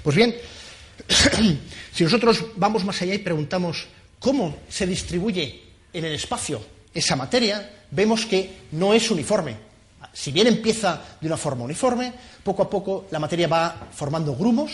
Pues bien, si nosotros vamos más allá y preguntamos cómo se distribuye en el espacio esa materia, vemos que no es uniforme. Si bien empieza de una forma uniforme, poco a poco la materia va formando grumos,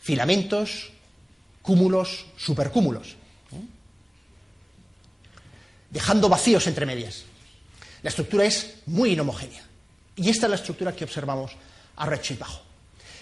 filamentos, cúmulos, supercúmulos, dejando vacíos entre medias. La estructura es muy inhomogénea. Y esta es la estructura que observamos a redshift bajo.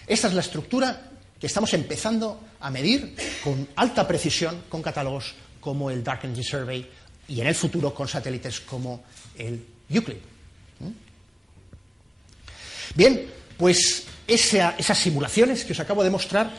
Esta es la estructura que estamos empezando a medir con alta precisión con catálogos como el Dark Energy Survey y en el futuro con satélites como el Euclid. ¿Mm? Bien, pues esas simulaciones que os acabo de mostrar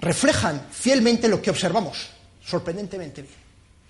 reflejan fielmente lo que observamos, sorprendentemente bien.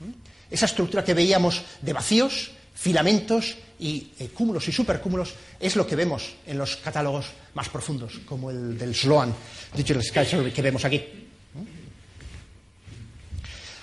¿Mm? Esa estructura que veíamos de vacíos, filamentos y eh, cúmulos y supercúmulos es lo que vemos en los catálogos más profundos, como el del Sloan Digital Sky Survey que vemos aquí.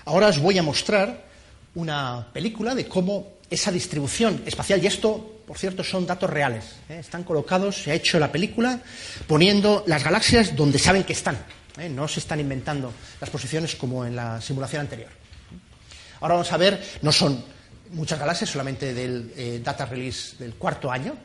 Ahora os voy a mostrar una película de cómo esa distribución espacial, y esto, por cierto, son datos reales, ¿eh? están colocados, se ha hecho la película poniendo las galaxias donde saben que están, ¿eh? no se están inventando las posiciones como en la simulación anterior. Ahora vamos a ver, no son muchas galaxias, solamente del eh, data release del cuarto año,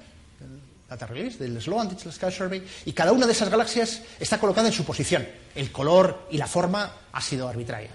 del data release del Sloan Digital Sky Survey, y cada una de esas galaxias está colocada en su posición. El color y la forma ha sido arbitraria,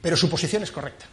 pero su posición es correcta.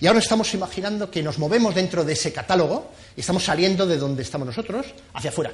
Y ahora estamos imaginando que nos movemos dentro de ese catálogo y estamos saliendo de donde estamos nosotros hacia afuera.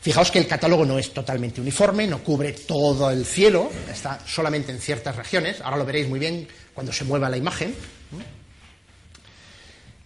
Fijaos que el catálogo no es totalmente uniforme, no cubre todo el cielo, está solamente en ciertas regiones. Ahora lo veréis muy bien cuando se mueva la imagen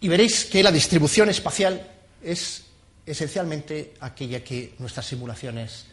y veréis que la distribución espacial es esencialmente aquella que nuestras simulaciones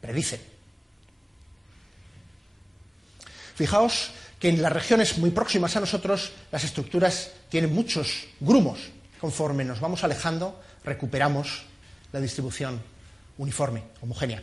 predicen. Fijaos que en las regiones muy próximas a nosotros las estructuras tienen muchos grumos. Conforme nos vamos alejando, recuperamos la distribución uniforme, homogénea,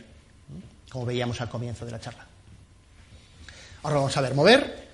como veíamos al comienzo de la charla. Ahora vamos a ver mover.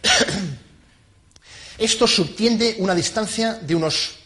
Esto subtiende una distancia de unos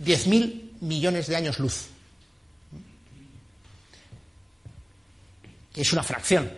10.000 millones de años luz. Es una fracción,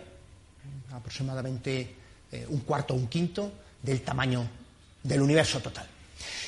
aproximadamente eh, un cuarto o un quinto del tamaño del universo total.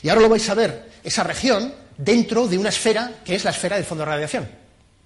Y ahora lo vais a ver, esa región dentro de una esfera que es la esfera del fondo de radiación.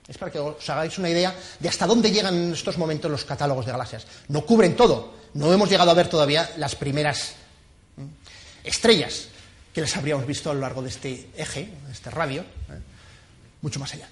Es para que os hagáis una idea de hasta dónde llegan en estos momentos los catálogos de galaxias. No cubren todo, no hemos llegado a ver todavía las primeras estrellas que les habríamos visto a lo largo de este eje, de este radio, ¿eh? mucho más allá.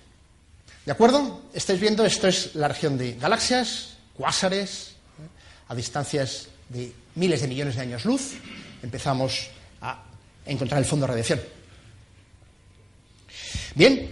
¿De acuerdo? Estáis viendo, esto es la región de galaxias, cuásares, ¿eh? a distancias de miles de millones de años luz. Empezamos a encontrar el fondo de radiación. Bien,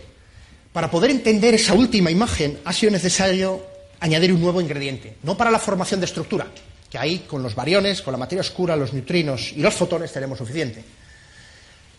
para poder entender esa última imagen ha sido necesario añadir un nuevo ingrediente, no para la formación de estructura, que ahí con los bariones, con la materia oscura, los neutrinos y los fotones tenemos suficiente.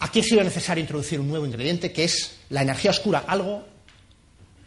aquí ha sido necesario introducir un nuevo ingrediente que es la energía oscura, algo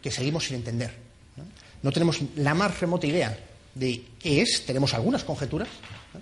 que seguimos sin entender. No, no tenemos la más remota idea de qué es, tenemos algunas conjeturas, ¿no?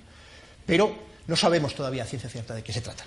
pero no sabemos todavía ciencia cierta de qué se trata.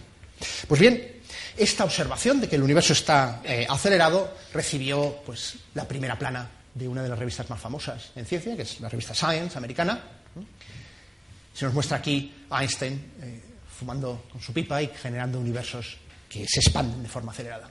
Pues bien, esta observación de que el universo está eh, acelerado recibió pues, la primera plana de una de las revistas más famosas en ciencia, que es la revista Science americana. Se nos muestra aquí Einstein eh, fumando con su pipa y generando universos que se expanden de forma acelerada.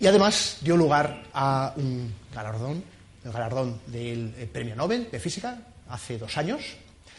Y además dio lugar a un galardón, el galardón del eh, Premio Nobel de Física, hace dos años,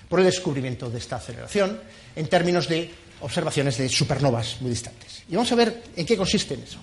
por el descubrimiento de esta aceleración en términos de observaciones de supernovas muy distantes. Y vamos a ver en qué consiste eso.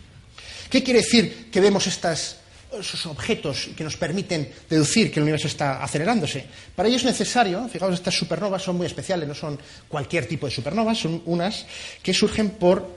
¿Qué quiere decir que vemos estas, esos objetos que nos permiten deducir que el universo está acelerándose? Para ello es necesario, fijaos, estas supernovas son muy especiales, no son cualquier tipo de supernovas, son unas que surgen por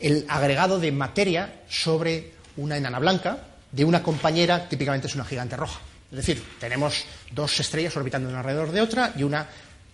el agregado de materia sobre una enana blanca de una compañera, típicamente es una gigante roja. Es decir, tenemos dos estrellas orbitando una alrededor de otra y una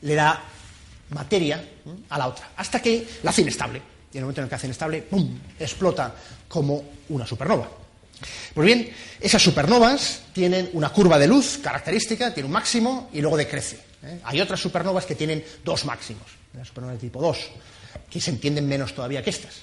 le da materia a la otra, hasta que la hace inestable. Y en el momento en el que hace inestable, ¡pum!, explota como una supernova. Pues bien, esas supernovas tienen una curva de luz característica, tiene un máximo y luego decrece. ¿eh? Hay otras supernovas que tienen dos máximos, las supernovas de tipo 2, que se entienden menos todavía que estas.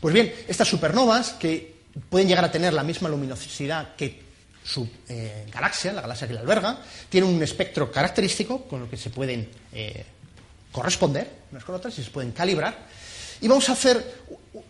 Pues bien, estas supernovas, que pueden llegar a tener la misma luminosidad que su eh, galaxia, la galaxia que la alberga, tienen un espectro característico con lo que se pueden eh, corresponder unas con otras y se pueden calibrar. Y vamos a hacer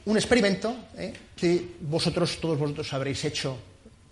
un experimento eh, que vosotros, todos vosotros habréis hecho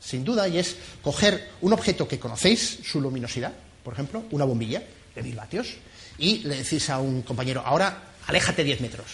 sin duda, y es coger un objeto que conocéis, su luminosidad, por ejemplo, una bombilla de mil vatios, y le decís a un compañero, ahora aléjate 10 metros,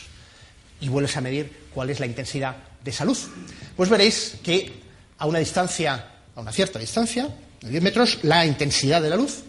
y vuelves a medir cuál es la intensidad de esa luz. Pues veréis que a una distancia, a una cierta distancia, de 10 metros, la intensidad de la luz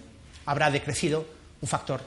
habrá decrecido un factor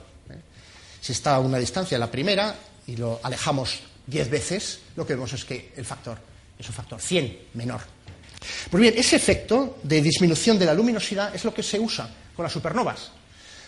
si está a una distancia la primera y lo alejamos 10 veces, lo que vemos es que el factor es un factor 100 menor. Pues bien, ese efecto de disminución de la luminosidad es lo que se usa con las supernovas,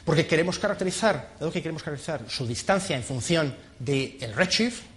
porque queremos caracterizar, dado que queremos caracterizar su distancia en función del redshift, ¿eh?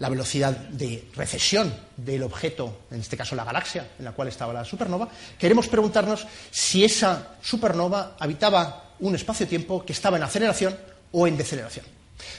La velocidad de recesión del objeto, en este caso la galaxia en la cual estaba la supernova, queremos preguntarnos si esa supernova habitaba un espacio-tiempo que estaba en aceleración o en deceleración.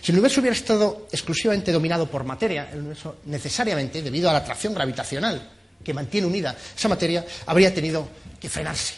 Si el universo hubiera estado exclusivamente dominado por materia, el universo necesariamente, debido a la atracción gravitacional que mantiene unida esa materia, habría tenido que frenarse.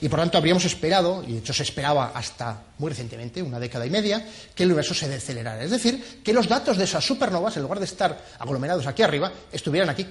Y por tanto habríamos esperado, y de hecho se esperaba hasta muy recientemente, una década y media, que el universo se decelerara. Es decir, que los datos de esas supernovas, en lugar de estar aglomerados aquí arriba, estuvieran aquí.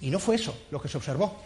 Y no fue eso lo que se observó.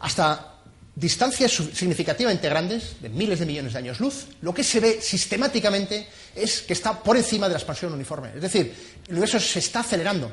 Hasta distancias significativamente grandes, de miles de millones de años luz, lo que se ve sistemáticamente es que está por encima de la expansión uniforme. Es decir, el universo se está acelerando.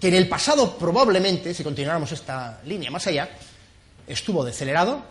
Que en el pasado probablemente, si continuáramos esta línea más allá, estuvo decelerado,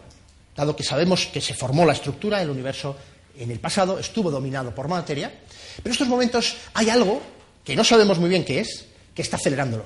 dado que sabemos que se formó la estructura, el universo en el pasado estuvo dominado por materia, pero en estos momentos hay algo que no sabemos muy bien qué es, que está acelerándolo.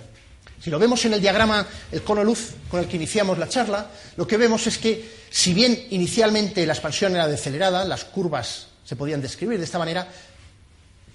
Si lo vemos en el diagrama, el cono luz con el que iniciamos la charla, lo que vemos es que, si bien inicialmente la expansión era decelerada, las curvas se podían describir de esta manera,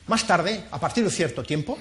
más tarde, a partir de cierto tiempo,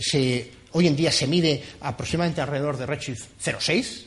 se, hoy en día se mide aproximadamente alrededor de redshift 0,6,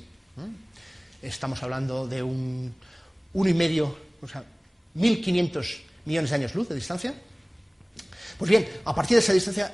estamos hablando de un 1,5, o sea, 1.500 millones de años luz de distancia. Pues bien, a partir de esa distancia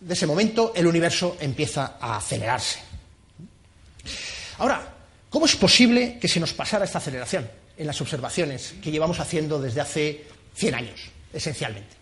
de ese momento el universo empieza a acelerarse. Ahora, ¿cómo es posible que se nos pasara esta aceleración en las observaciones que llevamos haciendo desde hace 100 años, esencialmente?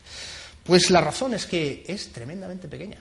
Pues la razón es que es tremendamente pequeña.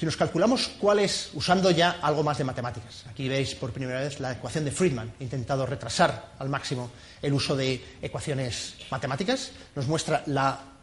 Si nos calculamos cuál es, usando ya algo más de matemáticas, aquí veis por primera vez la ecuación de Friedman, he intentado retrasar al máximo el uso de ecuaciones matemáticas, nos muestra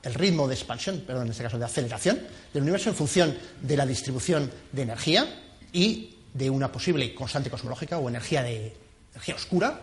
el ritmo de expansión, perdón, en este caso de aceleración del universo en función de la distribución de energía y de una posible constante cosmológica o energía de energía oscura.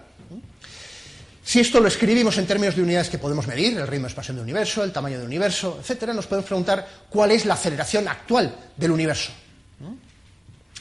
Si esto lo escribimos en términos de unidades que podemos medir, el ritmo de expansión del universo, el tamaño del universo, etcétera, nos podemos preguntar cuál es la aceleración actual del universo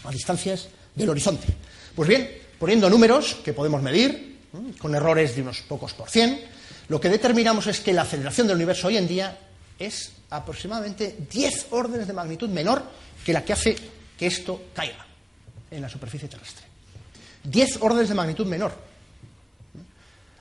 a distancias del horizonte. Pues bien, poniendo números que podemos medir con errores de unos pocos por cien, lo que determinamos es que la aceleración del universo hoy en día es aproximadamente 10 órdenes de magnitud menor que la que hace que esto caiga en la superficie terrestre. 10 órdenes de magnitud menor.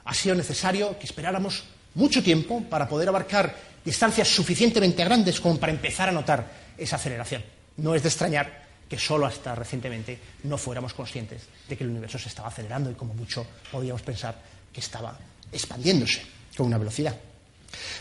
Ha sido necesario que esperáramos mucho tiempo para poder abarcar distancias suficientemente grandes como para empezar a notar esa aceleración. No es de extrañar que solo hasta recientemente no fuéramos conscientes de que el universo se estaba acelerando y como mucho podíamos pensar que estaba expandiéndose con una velocidad.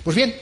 Pues bien,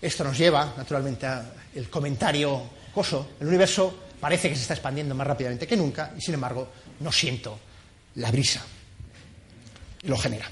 esto nos lleva naturalmente al comentario coso. El universo parece que se está expandiendo más rápidamente que nunca y sin embargo no siento la brisa. Lo genera.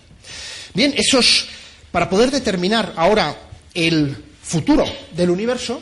Bien, esos, para poder determinar ahora el futuro del universo,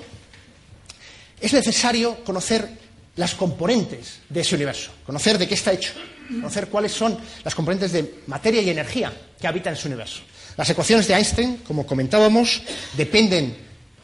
es necesario conocer las componentes de ese universo, conocer de qué está hecho, conocer cuáles son las componentes de materia y energía que habitan ese universo. Las ecuaciones de Einstein, como comentábamos, dependen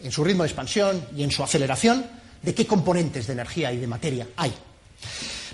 en su ritmo de expansión y en su aceleración de qué componentes de energía y de materia hay.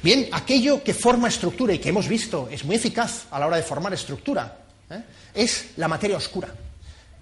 Bien, aquello que forma estructura y que hemos visto es muy eficaz a la hora de formar estructura ¿eh? Es la materia oscura.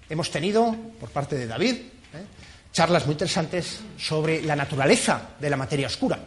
Hemos tenido, por parte de David, ¿eh? charlas muy interesantes sobre la naturaleza de la materia oscura.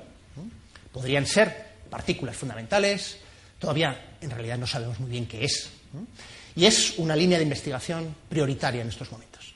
Podrían ser partículas fundamentales, todavía en realidad no sabemos muy bien qué es. Y es una línea de investigación prioritaria en estos momentos.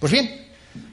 Pues bien,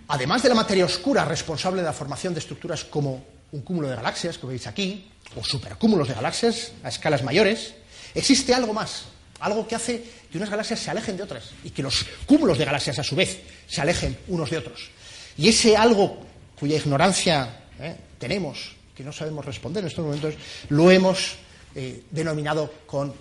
además de la materia oscura responsable de la formación de estructuras como un cúmulo de galaxias, que veis aquí, o supercúmulos de galaxias a escalas mayores, existe algo más, algo que hace que unas galaxias se alejen de otras y que los cúmulos de galaxias a su vez se alejen unos de otros. Y ese algo cuya ignorancia eh, tenemos, que no sabemos responder en estos momentos, lo hemos eh, denominado con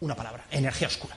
una palabra, energía oscura.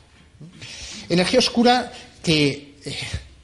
Energía oscura que eh,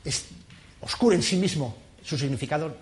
es oscura en sí mismo, su significado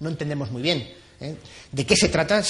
no entendemos muy bien. ¿De qué se trata?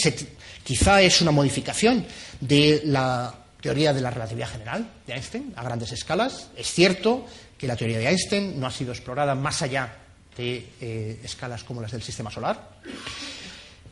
quizá es una modificación de la teoría de la relatividad general de Einstein a grandes escalas. Es cierto que la teoría de Einstein no ha sido explorada más allá de eh, escalas como las del sistema solar.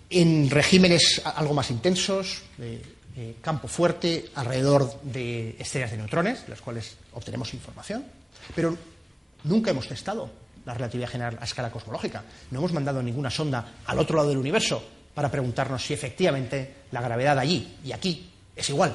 En regímenes algo más intensos, de campo fuerte, alrededor de estrellas de neutrones, de las cuales obtenemos información, pero nunca hemos testado la relatividad general a escala cosmológica. No hemos mandado ninguna sonda al otro lado del universo para preguntarnos si efectivamente la gravedad allí y aquí es igual.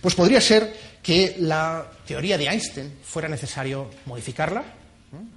Pues podría ser que la teoría de Einstein fuera necesario modificarla,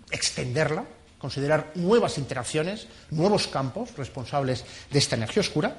extenderla, considerar nuevas interacciones, nuevos campos responsables de esta energía oscura.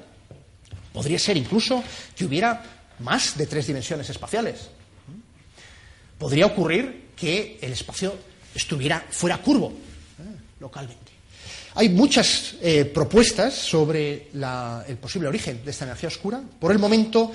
Podría ser incluso que hubiera más de tres dimensiones espaciales. Podría ocurrir que el espacio estuviera fuera curvo ¿eh? localmente. Hay muchas eh, propuestas sobre el posible origen de esta energía oscura. Por el momento,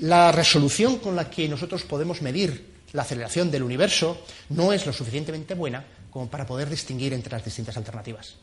la resolución con la que nosotros podemos medir la aceleración del universo no es lo suficientemente buena como para poder distinguir entre las distintas alternativas.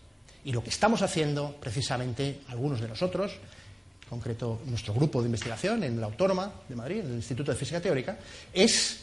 Y lo que estamos haciendo, precisamente, algunos de nosotros, en concreto nuestro grupo de investigación en la Autónoma de Madrid, en el Instituto de Física Teórica, es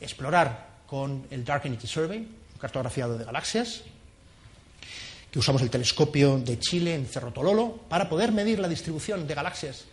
explorar con el Dark Energy Survey, un cartografiado de galaxias, que usamos el telescopio de Chile en Cerro Tololo para poder medir la distribución de galaxias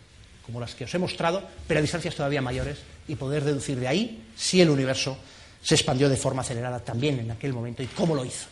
como las que os he mostrado, pero a distancias todavía mayores y poder deducir de ahí si el universo se expandió de forma acelerada también en aquel momento y cómo lo hizo.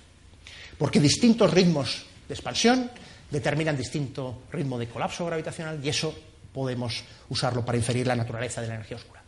Porque distintos ritmos de expansión determinan distinto ritmo de colapso gravitacional y eso podemos usarlo para inferir la naturaleza de la energía oscura.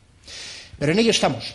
Pero en ello estamos.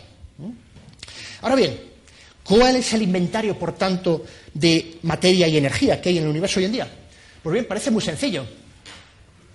Ahora bien, ¿cuál es el inventario, por tanto, de materia y energía que hay en el universo hoy en día? Pues bien, parece muy sencillo,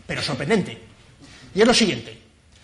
pero sorprendente. Y es lo siguiente,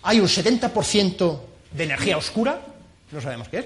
hay un 70% de energía oscura, no sabemos qué es,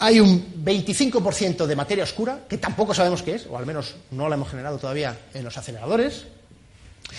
hay un 25% de materia oscura, que tampoco sabemos qué es, o al menos no la hemos generado todavía en los aceleradores,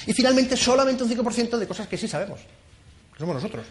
y finalmente solamente un 5% de cosas que sí sabemos, que somos nosotros.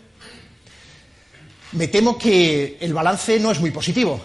Me temo que el balance no es muy positivo.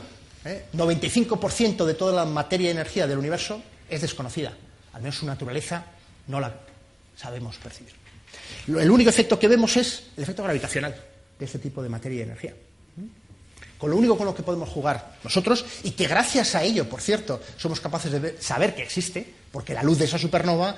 ¿eh? 95% de toda la materia y energía del universo es desconocida. Al menos su naturaleza no la sabemos percibir. El único efecto que vemos es el efecto gravitacional de este tipo de materia y energía. Con lo único con lo que podemos jugar nosotros, y que gracias a ello, por cierto, somos capaces de saber que existe, porque la luz de esa supernova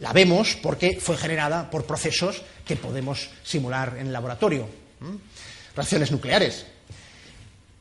la vemos porque fue generada por procesos que podemos simular en el laboratorio. Reacciones nucleares.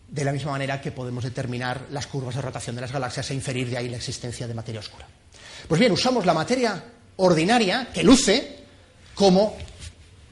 de la misma manera que podemos determinar las curvas de rotación de las galaxias e inferir de ahí la existencia de materia oscura. Pues bien, usamos la materia ordinaria que luce como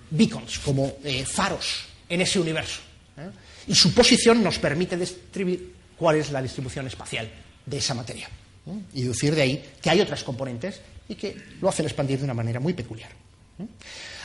beacons, como eh, faros en ese universo. ¿eh? Y su posición nos permite describir cuál es la distribución espacial de esa materia. ¿eh? Y deducir de ahí que hay otras componentes y que lo hacen expandir de una manera muy peculiar.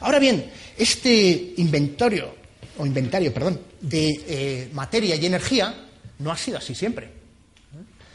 Ahora bien, este inventario, o inventario, perdón, de materia y energía no ha sido así siempre.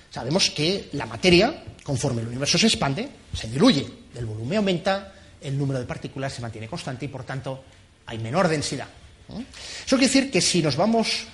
Sabemos que la materia, conforme el universo se expande, se diluye, el volumen aumenta, el número de partículas se mantiene constante y, por tanto, hay menor densidad. Eso quiere decir que si nos vamos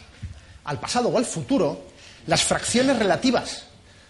al pasado o al futuro, las fracciones relativas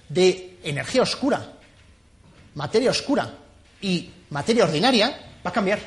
de energía oscura, materia oscura y materia ordinaria va a cambiar.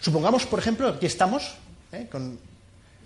Supongamos, por ejemplo, aquí estamos ¿eh? con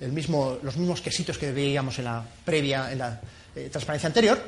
los mismos quesitos que veíamos en la previa, en la eh, transparencia anterior,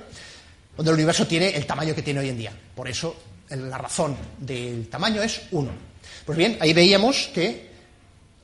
donde el universo tiene el tamaño que tiene hoy en día. Por eso la razón del tamaño es 1. Pues bien, ahí veíamos que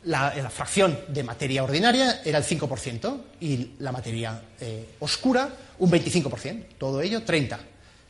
la, fracción de materia ordinaria era el 5% y la materia eh, oscura un 25%, todo ello 30%.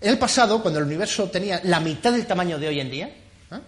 En el pasado, cuando el universo tenía la mitad del tamaño de hoy en día, ¿eh?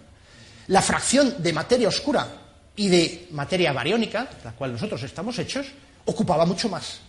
la fracción de materia oscura y de materia bariónica, la cual nosotros estamos hechos, ocupaba mucho más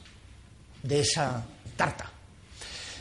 de esa tarta.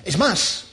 Es más,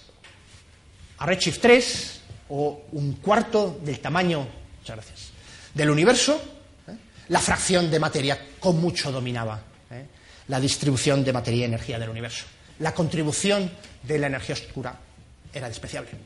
a Redshift 3 o un cuarto del tamaño, muchas gracias, del universo, ¿eh? la fracción de materia con mucho dominaba ¿eh? la distribución de materia y energía del universo. La contribución de la energía oscura era despreciable. ¿eh?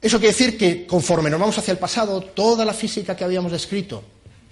Eso quiere decir que conforme nos vamos hacia el pasado, toda la física que habíamos descrito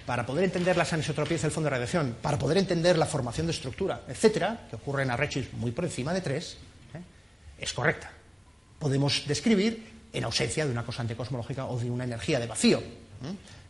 para poder entender las anisotropías del fondo de radiación, para poder entender la formación de estructura, etcétera, que ocurren a redshift muy por encima de 3, es correcta podemos describir en ausencia de una constante cosmológica o de una energía de vacío,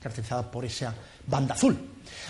caracterizada por esa banda azul.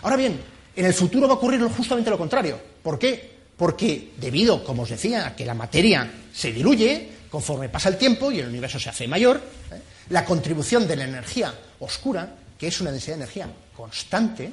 Ahora bien, en el futuro va a ocurrir justamente lo contrario. ¿Por qué? Porque debido, como os decía, a que la materia se diluye conforme pasa el tiempo y el universo se hace mayor, ¿eh? la contribución de la energía oscura, que es una densidad de energía constante,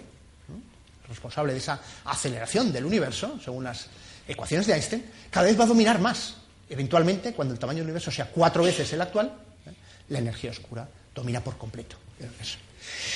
responsable de esa aceleración del universo, según las ecuaciones de Einstein, cada vez va a dominar más Eventualmente, cuando el tamaño del universo sea cuatro veces el actual, ¿eh? la energía oscura domina por completo el universo.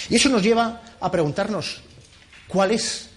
Y eso nos lleva a preguntarnos cuál es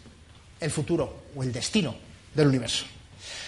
el futuro o el destino del universo.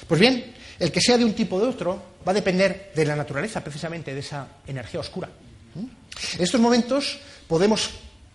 Pues bien, el que sea de un tipo o de otro va a depender de la naturaleza precisamente de esa energía oscura. En estos momentos podemos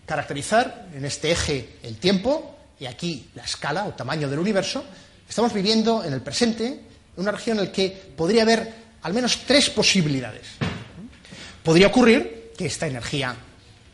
caracterizar en este eje el tiempo y aquí la escala o tamaño del universo. Estamos viviendo en el presente una región en la que podría haber al menos tres posibilidades. Podría ocurrir que esta energía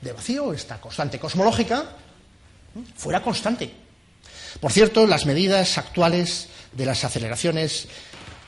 de vacío, esta constante cosmológica, fuera constante. Por cierto, las medidas actuales de las aceleraciones,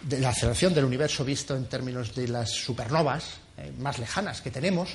de la aceleración del universo visto en términos de las supernovas eh, más lejanas que tenemos,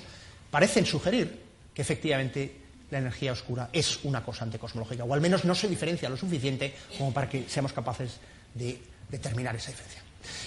parecen sugerir que efectivamente la energía oscura es una constante cosmológica, o al menos no se diferencia lo suficiente como para que seamos capaces de determinar esa diferencia.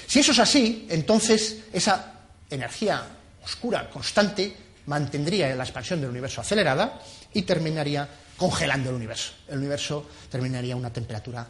Si eso es así, entonces esa energía oscura constante mantendría la expansión del universo acelerada y terminaría congelando el universo. El universo terminaría a una temperatura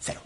cero,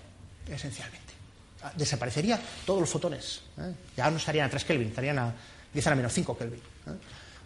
esencialmente. Ah, desaparecería todos los fotones. ¿eh? Ya no estarían a 3 Kelvin, estarían a 10 a menos 5 Kelvin. ¿eh?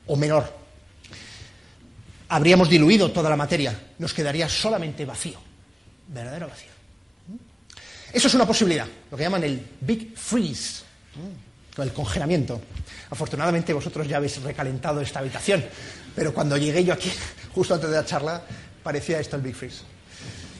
O menor. Habríamos diluido toda la materia. Nos quedaría solamente vacío. Verdadero vacío. Eso es una posibilidad, lo que llaman el Big Freeze, el congelamiento. Afortunadamente vosotros ya habéis recalentado esta habitación, pero cuando llegué yo aquí, justo antes de la charla, parecía esto el Big Freeze.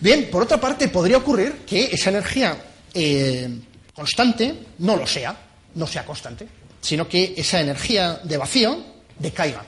Bien, por otra parte, podría ocurrir que esa energía eh, constante no lo sea, no sea constante, sino que esa energía de vacío decaiga.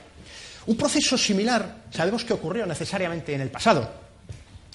Un proceso similar sabemos que ocurrió necesariamente en el pasado.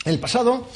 En el pasado,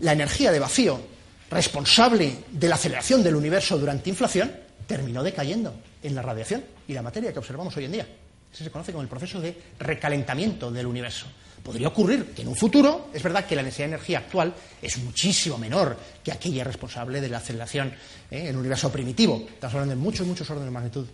la energía de vacío responsable de la aceleración del universo durante inflación, terminó decayendo en la radiación y la materia que observamos hoy en día. Eso se conoce como el proceso de recalentamiento del universo. Podría ocurrir que en un futuro, es verdad que la necesidad de energía actual es muchísimo menor que aquella responsable de la aceleración ¿eh? en el universo primitivo. Estamos hablando de muchos, muchos órdenes de magnitud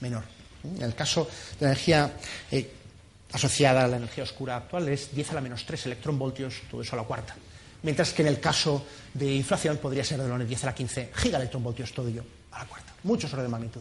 menor. En el caso de la energía eh, asociada a la energía oscura actual es 10 a la menos 3 electronvoltios, todo eso a la cuarta mientras que en el caso de inflación podría ser de los 10 a la 15 gigaelectronvoltios, todo ello a la cuarta. Muchos orden de magnitud.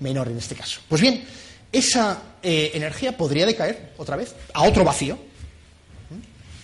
Menor en este caso. Pues bien, esa eh, energía podría decaer otra vez a otro vacío,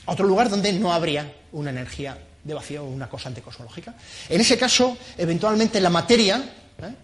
a otro lugar donde no habría una energía de vacío o una cosa anticosmológica. En ese caso, eventualmente la materia, ¿eh?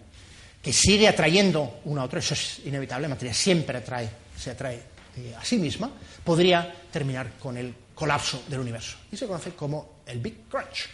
que sigue atrayendo una a otra, eso es inevitable, la materia siempre atrae, se atrae eh, a sí misma, podría terminar con el colapso del universo. Y se conoce como el Big Crunch.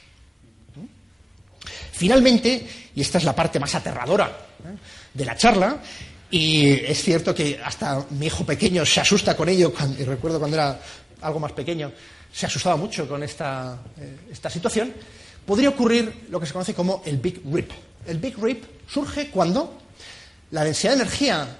Finalmente, y esta es la parte más aterradora ¿eh? de la charla, y es cierto que hasta mi hijo pequeño se asusta con ello, y recuerdo cuando era algo más pequeño, se asustaba mucho con esta, eh, esta situación, podría ocurrir lo que se conoce como el Big Rip. El Big Rip surge cuando la densidad de energía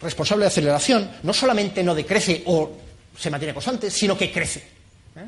responsable de aceleración no solamente no decrece o se mantiene constante, sino que crece. ¿Eh?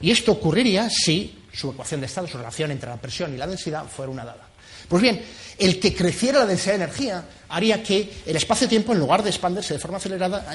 Y esto ocurriría si su ecuación de estado, su relación entre la presión y la densidad, fuera una dada. Pues bien, el que creciera la densidad de energía haría que el espacio-tiempo, en lugar de expandirse de forma acelerada,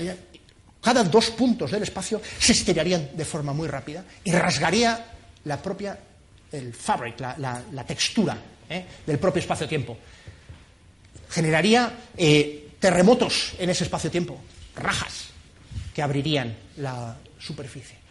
cada dos puntos del espacio se estirarían de forma muy rápida y rasgaría la propia, el fabric, la, textura ¿eh? del propio espacio-tiempo. Generaría eh, terremotos en ese espacio-tiempo, rajas que abrirían la superficie.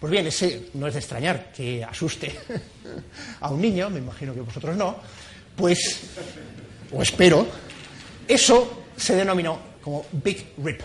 Pues bien, ese no es de extrañar que asuste a un niño, me imagino que vosotros no, pues, o espero, eso se denominó como Big Rip.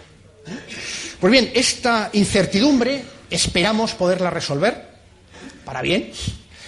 Pues bien, esta incertidumbre esperamos poderla resolver para bien,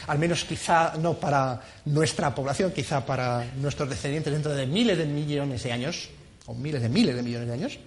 al menos quizá no para nuestra población, quizá para nuestros descendientes dentro de miles de millones de años, o miles de miles de millones de años,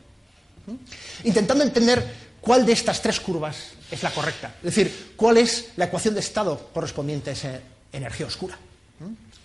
intentando entender cuál de estas tres curvas es la correcta, es decir, cuál es la ecuación de estado correspondiente a esa energía oscura.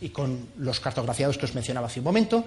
Y con los cartografiados que os mencionaba hace un momento,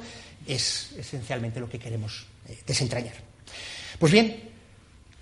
es esencialmente lo que queremos eh, desentrañar. Pues bien,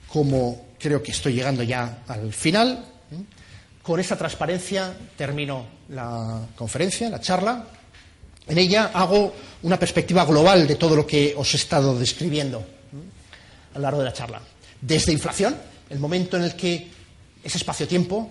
como creo que estoy llegando ya al final, ¿eh? con esta transparencia termino la conferencia, la charla. En ella hago una perspectiva global de todo lo que os he estado describiendo ¿eh? a lo largo de la charla. Desde inflación, el momento en el que ese espacio-tiempo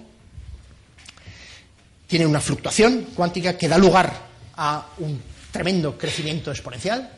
tiene una fluctuación cuántica que da lugar a un tremendo crecimiento exponencial,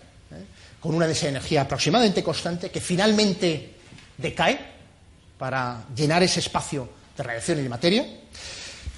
con una densidad de energía aproximadamente constante que finalmente decae para llenar ese espacio de radiación y de materia,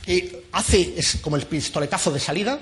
que hace, es como el pistoletazo de salida,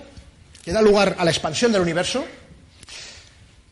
que da lugar a la expansión del universo,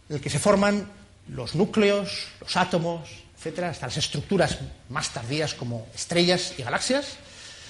en el que se forman los núcleos, los átomos, etcétera, hasta las estructuras más tardías como estrellas y galaxias.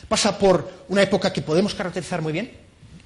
Pasa por una época que podemos caracterizar muy bien,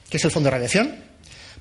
que es el fondo de radiación,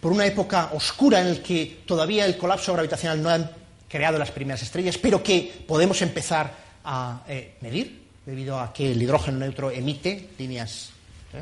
por una época oscura en la que todavía el colapso gravitacional no ha creado las primeras estrellas, pero que podemos empezar a eh, medir debido a que el hidrógeno neutro emite líneas ¿eh?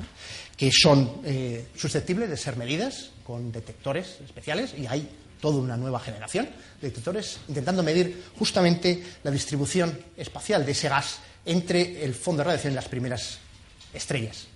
que son eh, susceptibles de ser medidas con detectores especiales y hay toda una nueva generación de detectores intentando medir justamente la distribución espacial de ese gas entre el fondo de radiación y las primeras estrellas.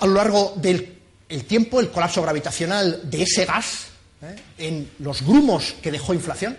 A lo largo del el tiempo, el colapso gravitacional de ese gas ¿eh? en los grumos que dejó inflación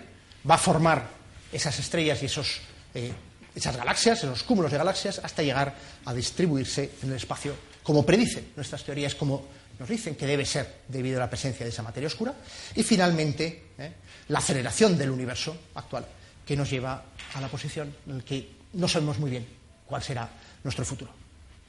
va a formar esas estrellas y esos, eh, esas galaxias, esos cúmulos de galaxias, hasta llegar a distribuirse en el espacio, como predicen nuestras teorías, como nos dicen que debe ser debido a la presencia de esa materia oscura, y finalmente ¿eh? la aceleración del universo actual, que nos lleva a la posición en la que no sabemos muy bien cuál será nuestro futuro.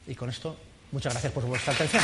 Y con esto, muchas gracias por vuestra atención.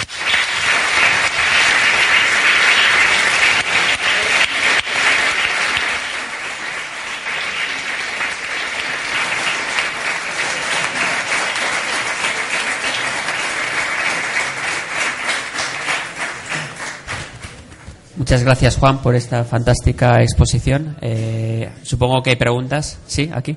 Muchas gracias, Juan, por esta fantástica exposición. Eh, supongo que hay preguntas. Sí, aquí.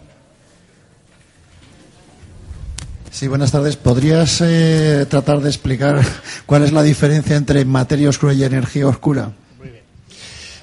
Sí, buenas tardes. ¿Podrías eh, tratar de explicar cuál es la diferencia entre materia oscura y energía oscura? Muy bien.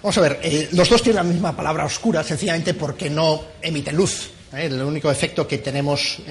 Vamos a ver, eh, los dos tienen la misma palabra oscura, sencillamente porque no emiten luz. El único efecto que tenemos,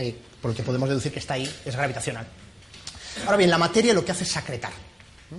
por el que podemos deducir que está ahí, es gravitacional. Ahora bien, la materia lo que hace es secretar.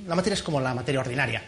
La materia es como la materia ordinaria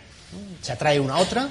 se atrae una a otra,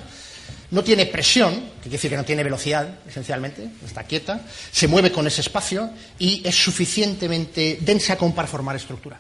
no tiene presión, que quiere decir que no tiene velocidad, esencialmente, está quieta, se mueve con ese espacio y es suficientemente densa como para formar estructura.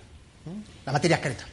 la materia creta.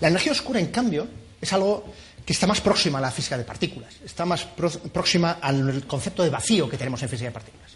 La energía oscura, en cambio, es algo que está más próxima a la física de partículas, está más próxima al concepto de vacío que tenemos en física de partículas.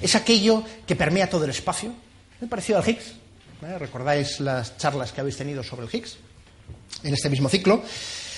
Es aquello que permea todo el espacio, muy parecido al Higgs. ¿eh? ¿Recordáis las charlas que habéis tenido sobre el Higgs? En este mismo ciclo,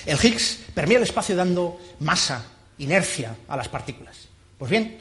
el Higgs permea el espacio dando masa, inercia a las partículas. Pues bien,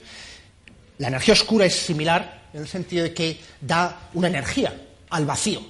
la energía oscura es similar en el sentido de que da una energía al vacío.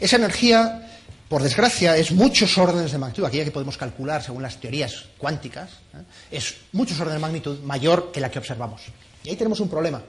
Esa energía por desgracia, es muchos órdenes de magnitud, aquella que podemos calcular según las teorías cuánticas, ¿eh? es muchos órdenes de magnitud mayor que la que observamos. Y ahí tenemos un problema,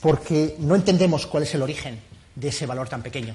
porque no entendemos cuál es el origen de ese valor tan pequeño.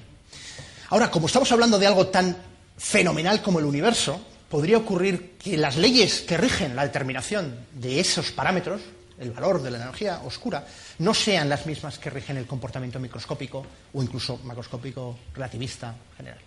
Ahora, como estamos hablando de algo tan fenomenal como el universo, podría ocurrir que las leyes que rigen la determinación de esos parámetros, el valor de la energía oscura, no sean las mismas que rigen el comportamiento microscópico o incluso macroscópico relativista general.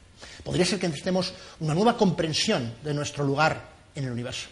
Podría ser que necesitemos una nueva comprensión de nuestro lugar en el universo.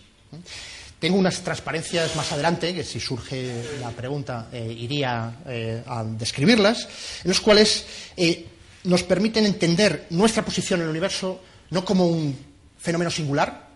Tengo unas transparencias más adelante, que si surge la pregunta eh, iría eh, a describirlas, en los cuales eh, nos permiten entender nuestra posición en el universo no como un fenómeno singular,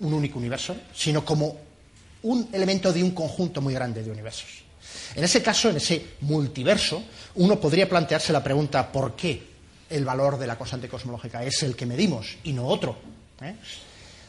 un único universo, sino como un elemento de un conjunto muy grande de universos. En ese caso, en ese multiverso, uno podría plantearse la pregunta ¿por qué el valor de la constante cosmológica, es el que medimos y no otro. ¿eh?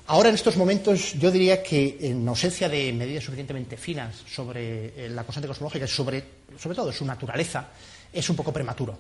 Ahora, en estos momentos, yo diría que en ausencia de medidas suficientemente finas sobre eh, la constante cosmológica y sobre, sobre todo su naturaleza, es un poco prematuro.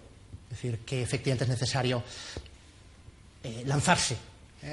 Es decir, que efectivamente es necesario eh, lanzarse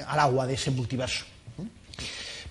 al agua de ese multiverso.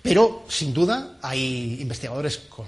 Pero, sin duda, hay investigadores con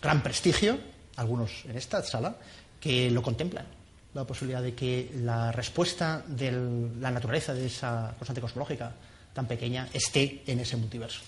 gran prestigio, algunos en esta sala, que lo contemplan la posibilidad de que la respuesta de la naturaleza de esa constante cosmológica tan pequeña esté en ese multiverso.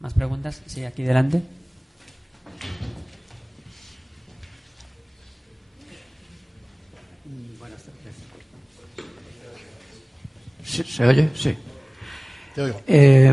¿Más preguntas? Sí, aquí delante. ¿Se oye? Sí. Te oigo. Eh,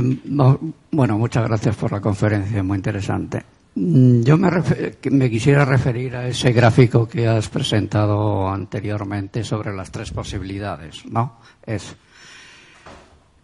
bueno, muchas gracias por la conferencia, muy interesante. Mm, yo me, quisiera referir a ese gráfico que has presentado anteriormente sobre las tres posibilidades, ¿no? Es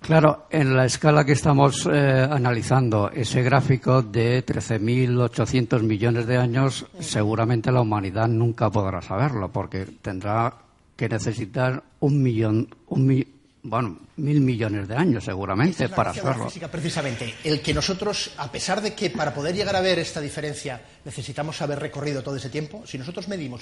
claro, en la escala que estamos eh, analizando, ese gráfico de 13.800 millones de años, seguramente la humanidad nunca podrá saberlo, porque tendrá que necesitar un millón, un, bueno, mil millones de años seguramente para hacerlo. física, precisamente, el que nosotros, a pesar de que para poder llegar a ver esta diferencia necesitamos haber recorrido todo ese tiempo, si nosotros medimos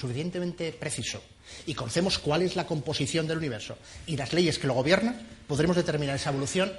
suficientemente preciso y conocemos cuál es la composición del universo y las leyes que lo gobiernan, podremos determinar esa evolución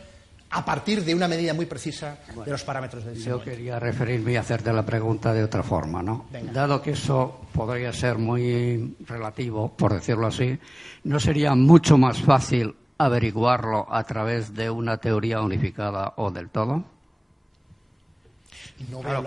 a partir de una medida muy precisa de los parámetros del Yo quería referirme y hacerte la pregunta de otra forma, ¿no? Dado que eso podría ser muy relativo, por decirlo así, ¿no sería mucho más fácil averiguarlo a través de una teoría unificada o del todo?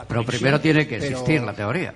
pero primero tiene que existir la teoría.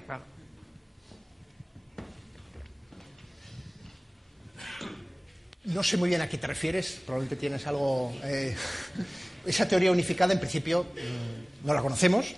No sé muy bien a qué te refieres, probablemente tienes algo... Eh, esa teoría unificada, en principio, mm, no la conocemos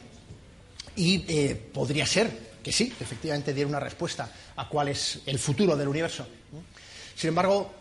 y eh, podría ser que sí, efectivamente diera una respuesta a cuál es el futuro del universo. Sin embargo,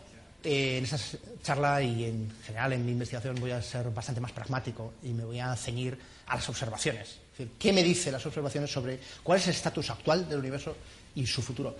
en esa charla y en general en mi investigación voy a ser bastante más pragmático y me voy a ceñir a las observaciones. ¿Qué me dicen las observaciones sobre cuál es el estatus actual del universo y su futuro?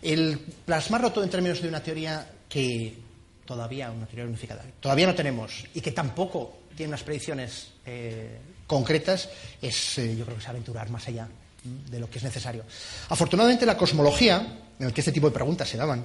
El plasmarlo todo en términos de una teoría que todavía, una teoría unificada, todavía no tenemos y que tampoco tiene unas predicciones eh, concretas, es, eh, yo creo que es aventurar más allá de lo que es necesario. Afortunadamente, la cosmología, en la que este tipo de preguntas se daban,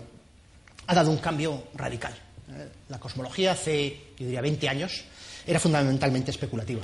ha dado un cambio radical. Eh, la cosmología hace, yo diría, 20 años era fundamentalmente especulativa.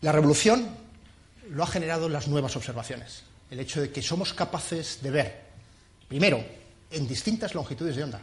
La revolución lo ha generado las nuevas observaciones. El hecho de que somos capaces de ver, primero, en distintas longitudes de onda,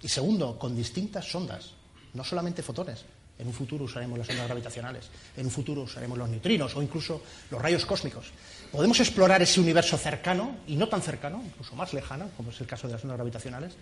y segundo, con distintas ondas, no solamente fotones. En un futuro usaremos las ondas gravitacionales, en un futuro usaremos los neutrinos o incluso los rayos cósmicos. Podemos explorar ese universo cercano y no tan cercano, incluso más lejano, como es el caso de las ondas gravitacionales,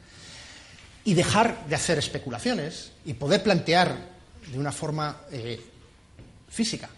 y dejar de hacer especulaciones y poder plantear de una forma eh, física,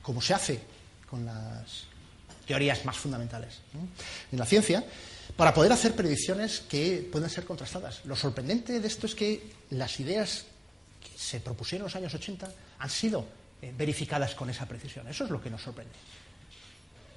como se hace con las teorías más fundamentales en la ciencia, para poder hacer predicciones que pueden ser contrastadas. Lo sorprendente de esto es que las ideas se propusieron en los años 80 han sido eh, verificadas con esa precisión. Eso es lo que nos sorprende.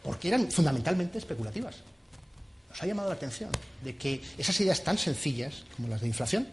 Porque eran fundamentalmente especulativas. Nos ha llamado la atención de que esas ideas tan sencillas como las de inflación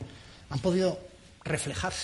han podido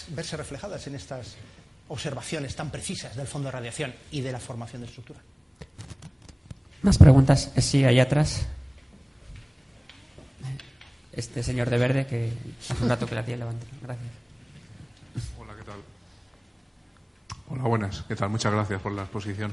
verse reflejadas en estas observaciones tan precisas del fondo de radiación y de la formación de estructura. Más preguntas. Sí, allá atrás. Este señor de verde que hace un rato que la tiene levantada. Gracias. Hola, ¿qué tal? Hola, buenas. ¿Qué tal? Muchas gracias por la exposición.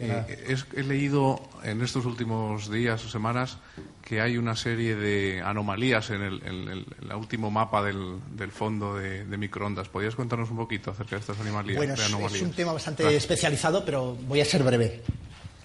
Eh, he leído en estos últimos días o semanas que hay una serie de anomalías en el, último mapa del, fondo de, microondas. ¿Podrías contarnos un poquito acerca de estas anomalías? Bueno, es un tema bastante especializado, pero voy a ser breve.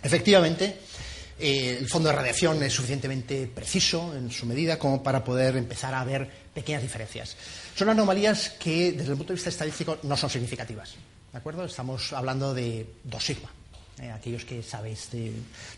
Efectivamente, eh, el fondo de radiación es suficientemente preciso en su medida como para poder empezar a ver pequeñas diferencias. Son anomalías que, desde el punto de vista estadístico, no son significativas. ¿De acuerdo? Estamos hablando de 2 sigma. Eh, aquellos que sabéis de,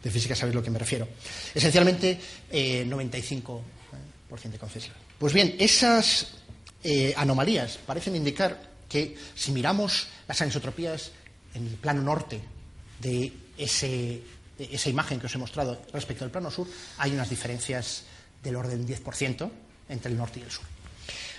física sabéis lo que me refiero. Esencialmente, 95% eh, de concesión. Pues bien, esas eh, anomalías parecen indicar que si miramos las anisotropías en el plano norte de, esa imagen que os he mostrado respecto al plano sur, hay unas diferencias del orden 10% entre el norte y el sur.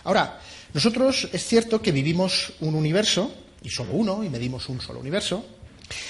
Ahora, nosotros es cierto que vivimos un universo, y solo uno, y medimos un solo universo,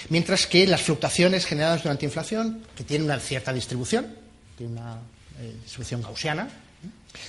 Mientras que las fluctuaciones generadas durante inflación, que tienen una cierta distribución, tiene una eh, distribución gaussiana,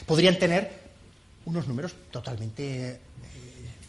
podrían tener unos números totalmente eh,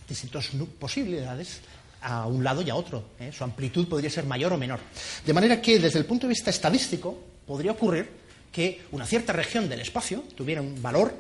distintos posibilidades a un lado y a otro. ¿eh? Su amplitud podría ser mayor o menor. De manera que, desde el punto de vista estadístico, podría ocurrir que una cierta región del espacio tuviera un valor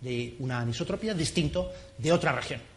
de una anisotropía distinto de otra región.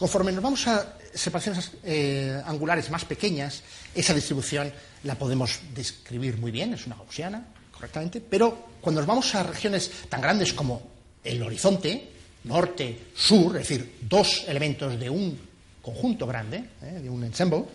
Conforme nos vamos a separaciones eh, angulares más pequeñas, esa distribución la podemos describir muy bien, es una gaussiana, correctamente, pero cuando nos vamos a regiones tan grandes como el horizonte, norte, sur, es decir, dos elementos de un conjunto grande, eh, de un ensemble,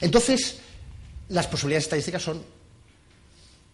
entonces las posibilidades estadísticas son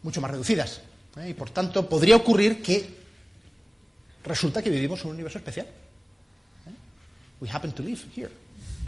mucho más reducidas. Eh, y por tanto, podría ocurrir que resulta que vivimos en un universo especial.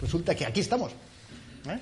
Resulta que aquí estamos. ¿eh?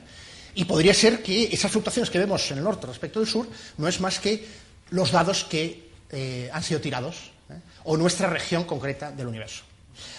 Y podría ser que esas fluctuaciones que vemos en el norte respecto del sur no es más que los dados que eh, han sido tirados ¿eh? o nuestra región concreta del universo.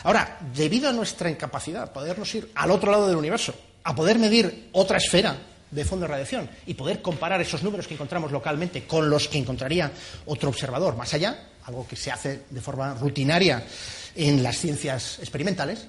Ahora, debido a nuestra incapacidad de podernos ir al otro lado del universo, a poder medir otra esfera de fondo de radiación y poder comparar esos números que encontramos localmente con los que encontraría otro observador más allá, algo que se hace de forma rutinaria en las ciencias experimentales,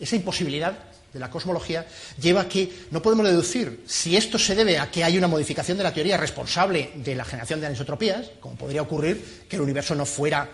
esa imposibilidad de la cosmología lleva a que no podemos deducir si esto se debe a que hay una modificación de la teoría responsable de la generación de anisotropías, como podría ocurrir que el universo no fuera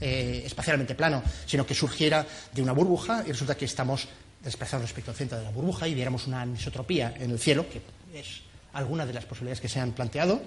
eh, espacialmente plano, sino que surgiera de una burbuja y resulta que estamos desplazados respecto al centro de la burbuja y viéramos una anisotropía en el cielo, que es alguna de las posibilidades que se han planteado,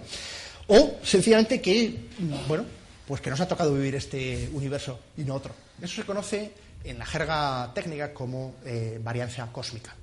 o sencillamente que, bueno, pues que nos ha tocado vivir este universo y no otro. Eso se conoce en la jerga técnica como eh, cósmica.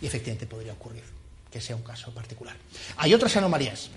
Y efectivamente podría ocurrir que sea un caso particular. Hay otras anomalías.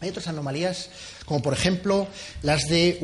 Hay otras anomalías, como por ejemplo las de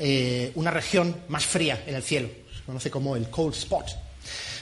eh, una región más fría en el cielo. Se conoce como el cold spot.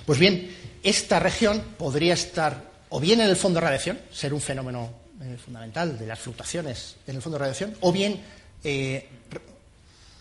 Pues bien, esta región podría estar o bien en el fondo de radiación, ser un fenómeno eh, fundamental de las fluctuaciones en el fondo de radiación, o bien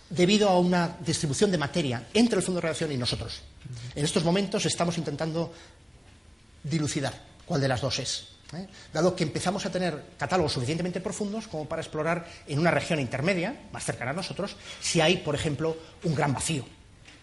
debido a una distribución de materia entre el fondo de radiación y nosotros. En estos momentos estamos intentando dilucidar cuál de las dos es. ¿eh? Dado que empezamos a tener catálogos suficientemente profundos como para explorar en una región intermedia, más cercana a nosotros, si hay, por ejemplo, un gran vacío,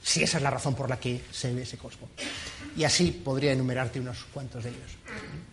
si esa es la razón por la que se ve ese cosmos. Y así podría enumerarte unos cuantos de ellos.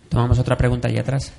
Tomamos otra pregunta ahí atrás.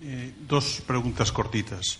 Eh, dos preguntas cortitas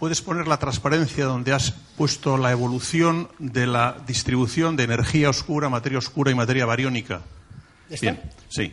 puedes poner la transparencia donde has puesto la evolución de la distribución de energía oscura, materia oscura y materia bariónica. Bien, sí.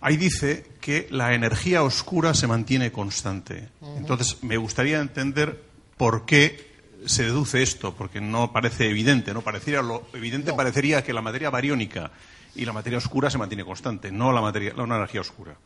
Ahí dice que la energía oscura se mantiene constante. Entonces, me gustaría entender por qué se deduce esto, porque no parece evidente, ¿no? Pareciera lo evidente parecería que la materia bariónica y la materia oscura se mantiene constante, no la materia, la energía oscura.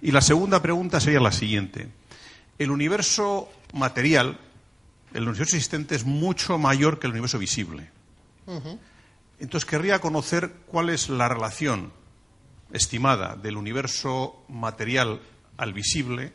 Y la segunda pregunta sería la siguiente el universo material, el universo existente es mucho mayor que el universo visible. Entonces querría conocer cuál es la relación estimada del universo material al visible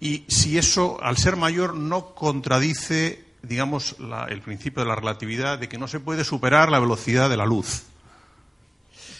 y si eso, al ser mayor, no contradice, digamos, el principio de la relatividad de que no se puede superar la velocidad de la luz.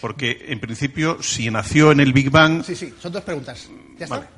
Porque, en principio, si nació en el Big Bang. Sí, sí, son dos preguntas. ¿Ya está?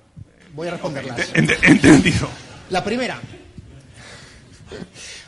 Voy a responderlas. entendido. La primera.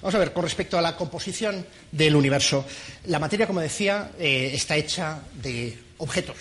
Vamos a ver, con respecto a la composición del universo. La materia, como decía, eh, está hecha de objetos,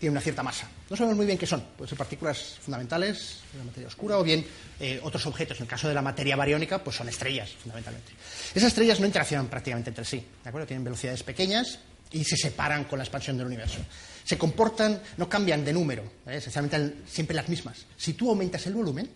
tiene una cierta masa. No sabemos muy bien qué son, pueden ser partículas fundamentales la materia oscura o bien eh, otros objetos. En el caso de la materia bariónica, pues son estrellas, fundamentalmente. Esas estrellas no interaccionan prácticamente entre sí, ¿de acuerdo? Tienen velocidades pequeñas y se separan con la expansión del universo. Se comportan, no cambian de número, ¿eh? esencialmente siempre las mismas. Si tú aumentas el volumen,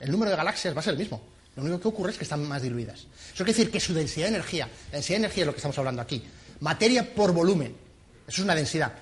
el número de galaxias va a ser el mismo. Lo único que ocurre es que están más diluidas. Eso quiere decir que su densidad de energía, la densidad de energía es lo que estamos hablando aquí, materia por volumen, eso es una densidad.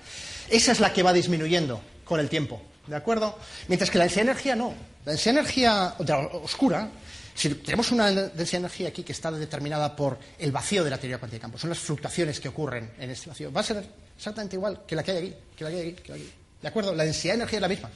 Esa es la que va disminuyendo con el tiempo, ¿de acuerdo? Mientras que la densidad de energía no. La densidad de energía oscura, si tenemos una densidad de energía aquí que está determinada por el vacío de la teoría cuántica de campo, son las fluctuaciones que ocurren en este vacío, va a ser exactamente igual que la que hay aquí, que la que hay aquí, que la que hay aquí. ¿De acuerdo? La densidad de energía es la misma.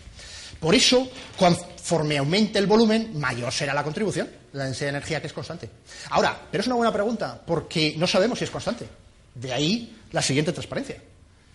Por eso, conforme aumente el volumen, mayor será la contribución, la densidad de energía que es constante. Ahora, pero es una buena pregunta, porque no sabemos si es constante. De ahí la siguiente transparencia.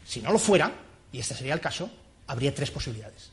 Si no lo fuera, y este sería el caso, habría tres posibilidades.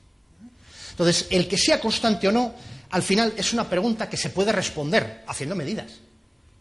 Entonces, el que sea constante o no, al final es una pregunta que se puede responder haciendo medidas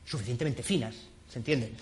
suficientemente finas, ¿se entiende?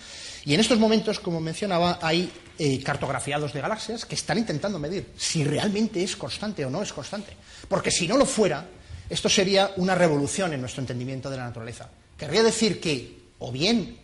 Y en estos momentos, como mencionaba, hay eh, cartografiados de galaxias que están intentando medir si realmente es constante o no es constante. Porque si no lo fuera, esto sería una revolución en nuestro entendimiento de la naturaleza. Querría decir que o bien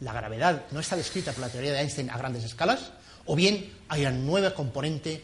la gravedad no está descrita por la teoría de Einstein a grandes escalas, o bien hay una nueva componente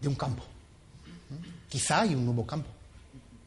de un campo. Quizá hay un nuevo campo,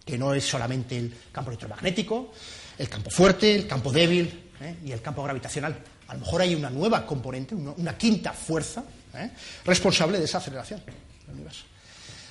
que no es solamente el campo electromagnético, el campo fuerte, el campo débil, ¿eh? y el campo gravitacional. A lo mejor hay una nueva componente, una, quinta fuerza ¿eh? responsable de esa aceleración del universo.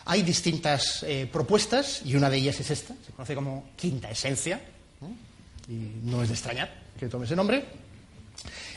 Hay distintas eh, propuestas y una de ellas es esta, se conoce como quinta esencia, y no es de extrañar que tome ese nombre.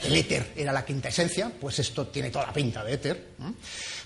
El éter era la quinta esencia, pues esto tiene toda la pinta de éter.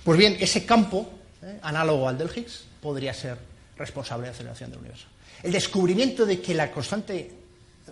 Pues bien, ese campo, análogo al del Higgs, podría ser responsable de la aceleración del universo. El descubrimiento de que la constante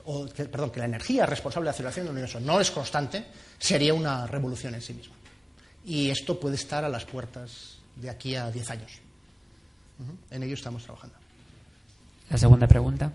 o perdón, que la energía responsable de la aceleración del universo no es constante, sería una revolución en sí misma. Y esto puede estar a las puertas de aquí a 10 años. En ello estamos trabajando. La segunda pregunta.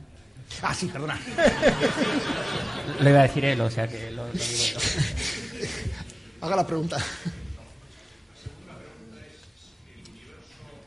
Ah, sí, perdona. Lo iba a decir él, o sea que lo, lo digo Haga la pregunta.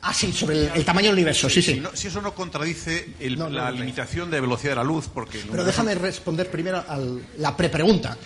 Ah, sí, sobre el, tamaño del universo, sí, sí. Si, eso no contradice la limitación de velocidad de la luz, porque... Pero déjame responder primero a la prepregunta,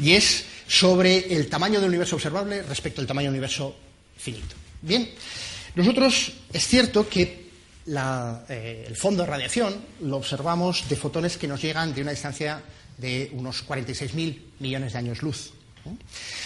y es sobre el tamaño del universo observable respecto al tamaño del universo finito. Bien, nosotros es cierto que eh, el fondo de radiación lo observamos de fotones que nos llegan de una distancia de unos 46.000 millones de años luz.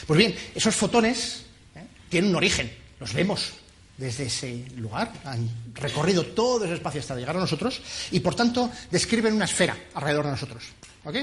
Pues bien, esos fotones ¿eh? tienen un origen, los vemos desde ese lugar, han recorrido todo ese espacio hasta llegar a nosotros y, por tanto, describen una esfera alrededor de nosotros. ¿Ok?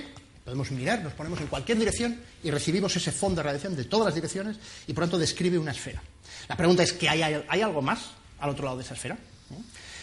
Podemos mirar, nos ponemos en cualquier dirección y recibimos ese fondo de radiación de todas las direcciones y, por tanto, describe una esfera. La pregunta es, ¿que hay, hay algo más al otro lado de esa esfera?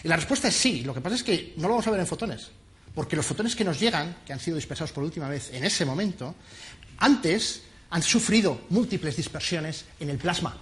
Y la respuesta es sí. Lo que pasa es que no lo vamos a ver en fotones, porque los fotones que nos llegan, que han sido dispersados por última vez en ese momento, antes han sufrido múltiples dispersiones en el plasma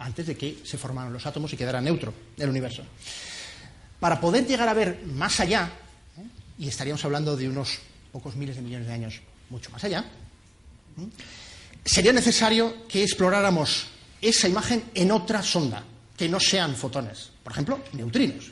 antes de que se formaran los átomos y quedara neutro el universo. Para poder llegar a ver más allá, ¿eh? y estaríamos hablando de unos pocos miles de millones de años mucho más allá, ¿eh? sería necesario que exploráramos esa imagen en otra sonda, que no sean fotones. Por ejemplo, neutrinos.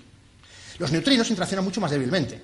Los neutrinos interaccionan mucho más débilmente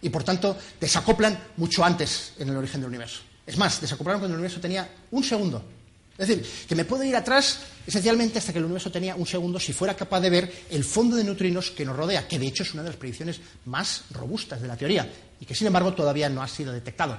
y, por tanto, desacoplan mucho antes en el origen del universo. Es más, desacoplaron cuando el universo tenía un segundo es decir, que me puedo ir atrás esencialmente hasta que el universo tenía un segundo si fuera capaz de ver el fondo de neutrinos que nos rodea, que de hecho es una de las predicciones más robustas de la teoría y que sin embargo todavía no ha sido detectado.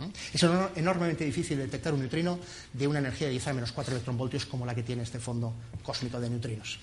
¿eh? Es enormemente difícil detectar un neutrino de una energía de 10 a menos 4 electronvoltios como la que tiene este fondo cósmico de neutrinos.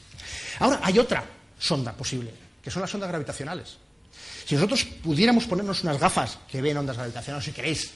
Ahora, hay otra sonda posible, que son las ondas gravitacionales. Si nosotros pudiéramos ponernos unas gafas que ven ondas gravitacionales, si queréis,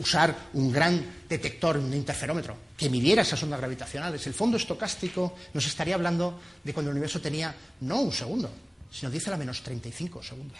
usar un gran detector, un interferómetro, que midiera esas ondas gravitacionales, el fondo estocástico nos estaría hablando de cuando el universo tenía no un segundo, sino 10 a la menos 35 segundos.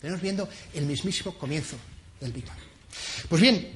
Tenemos viendo el mismísimo comienzo del Big Bang. Pues bien,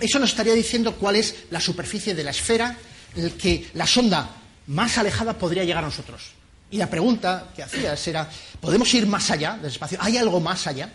eso nos estaría diciendo cuál es la superficie de la esfera en la que la sonda más alejada podría llegar a nosotros. Y la pregunta que hacías era, ¿podemos ir más allá del espacio? ¿Hay algo más allá?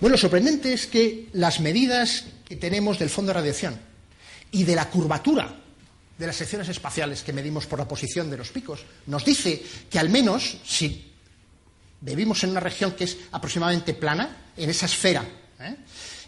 Bueno, lo sorprendente es que las medidas que tenemos del fondo de radiación y de la curvatura de las secciones espaciales que medimos por la posición de los picos nos dice que al menos si vivimos en una región que es aproximadamente plana, en esa esfera, ¿eh?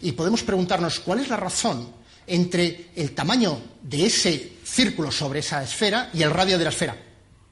y podemos preguntarnos cuál es la razón entre el tamaño de ese círculo sobre esa esfera y el radio de la esfera.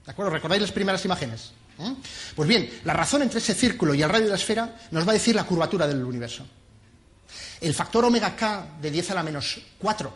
¿De acuerdo? ¿Recordáis las primeras imágenes? ¿Eh? Pues bien, la razón entre ese círculo y el radio de la esfera nos va a decir la curvatura del universo. El factor omega k de 10 a la menos 4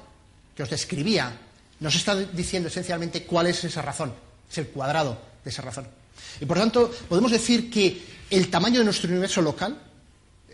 que os describía nos está diciendo esencialmente cuál es esa razón. Es el cuadrado de esa razón. Y por tanto, podemos decir que el tamaño de nuestro universo local,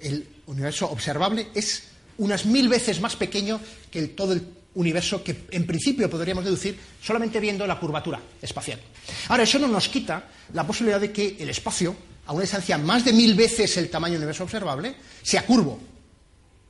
el universo observable, es unas mil veces más pequeño que todo el universo que en principio podríamos deducir solamente viendo la curvatura espacial. Ahora, eso no nos quita la posibilidad de que el espacio, a una distancia más de mil veces el tamaño del universo observable, sea curvo.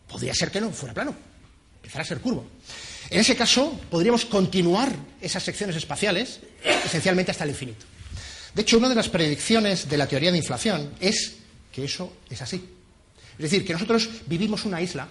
Podría ser que no fuera plano, empezara a ser curvo. En ese caso, podríamos continuar esas secciones espaciales esencialmente hasta el infinito. De hecho, una de las predicciones de la teoría de inflación es que eso es así. Es decir, que nosotros vivimos una isla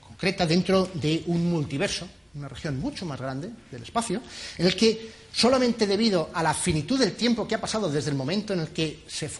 concreta dentro de un multiverso, una región mucho más grande del espacio, en el que solamente debido a la finitud del tiempo que ha pasado desde el momento en el que se,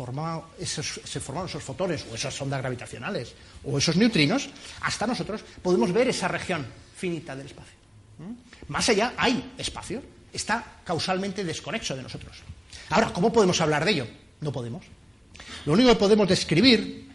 esos, se formaron esos fotones o esas ondas gravitacionales o esos neutrinos, hasta nosotros podemos ver esa región finita del espacio. ¿Mm? Más allá hay espacio, está causalmente desconexo de nosotros. Ahora, ¿cómo podemos hablar de ello? No podemos. Lo único que podemos describir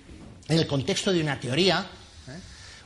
en el contexto de una teoría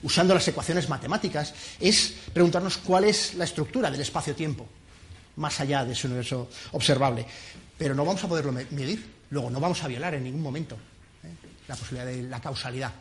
usando las ecuaciones matemáticas, es preguntarnos cuál es la estructura del espacio-tiempo, más allá de ese universo observable. Pero no vamos a poderlo medir, luego no vamos a violar en ningún momento ¿eh? la posibilidad de la causalidad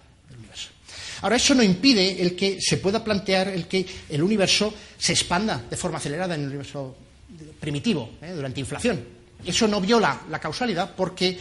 Ahora, eso no impide el que se pueda plantear el que el universo se expanda de forma acelerada en el universo primitivo, ¿eh? durante inflación. Eso no viola la causalidad porque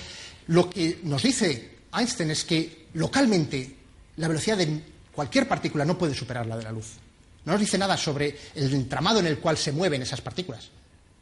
lo que nos dice Einstein es que localmente la velocidad de Cualquier partícula no puede superar la de la luz. No nos dice nada sobre el entramado en el cual se mueven esas partículas.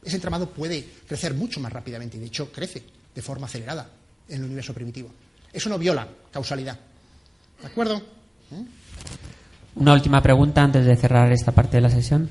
Ese entramado puede crecer mucho más rápidamente y, de hecho, crece de forma acelerada en el universo primitivo. Eso no viola causalidad. ¿De acuerdo? Una última pregunta antes de cerrar esta parte de la sesión.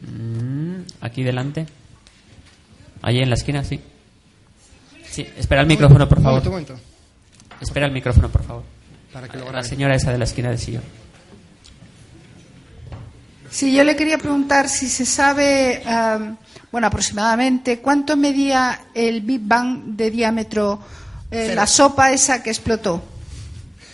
Mm, aquí delante. Allí en la esquina, sí. Sí, espera el micrófono, por favor. Espera el micrófono, por favor la señora esa de la esquina del sillón. Sí, yo le quería preguntar si se sabe, bueno, aproximadamente, cuánto medía el Big Bang de diámetro, eh, la sopa esa que explotó.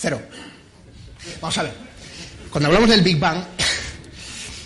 Cero. Vamos a ver. Cuando hablamos del Big Bang,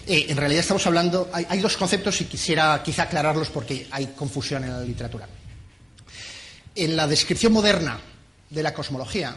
eh, en realidad estamos hablando, hay, dos conceptos y quisiera quizá aclararlos porque hay confusión en la literatura. En la descripción moderna de la cosmología,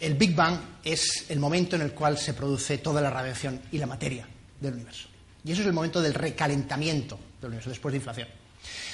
el Big Bang es el momento en el cual se produce toda la radiación y la materia del universo. Y eso es el momento del recalentamiento del universo, después de inflación.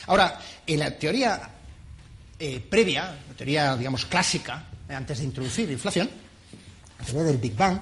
Ahora, en la teoría eh, previa, la teoría, digamos, clásica, antes de introducir inflación, la teoría del Big Bang,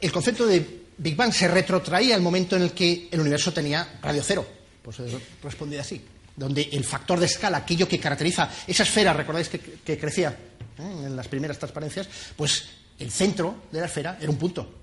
el concepto de Big Bang se retrotraía al momento en el que el universo tenía radio cero. Pues respondía así. Donde el factor de escala, aquello que caracteriza esa esfera, recordáis que crecía ¿eh? en las primeras transparencias, pues el centro de la esfera era un punto.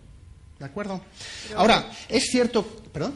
¿De acuerdo? Ahora, es cierto. ¿Perdón?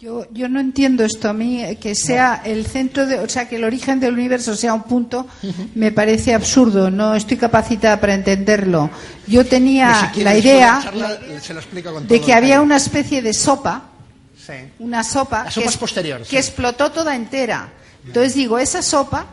Yo, yo no entiendo esto. A mí, eh, que sea el centro, de, o sea, que el origen del universo sea un punto, me parece absurdo. No estoy capacitada para entenderlo. Yo tenía la idea de que había una especie de sopa, una sopa, que, explotó toda entera. Entonces digo, esa sopa,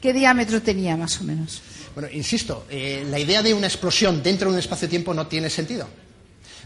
¿qué diámetro tenía más o menos? Bueno, insisto, eh, la idea de una explosión dentro de un espacio-tiempo no tiene sentido.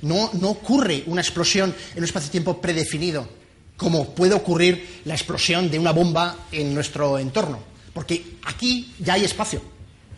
No, no ocurre una explosión en un espacio-tiempo predefinido, como puede ocurrir la explosión de una bomba en nuestro entorno. Porque aquí ya hay espacio.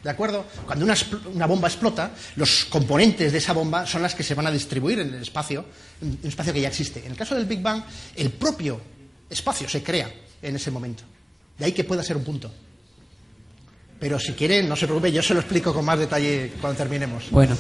¿De acuerdo? Cuando una, una, bomba explota, los componentes de esa bomba son las que se van a distribuir en el espacio, en un espacio que ya existe. En el caso del Big Bang, el propio espacio se crea en ese momento. De ahí que pueda ser un punto. Pero si quiere, no se preocupe, yo se lo explico con más detalle cuando terminemos. Bueno,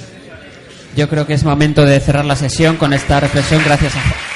yo creo que es momento de cerrar la sesión con esta reflexión. Gracias a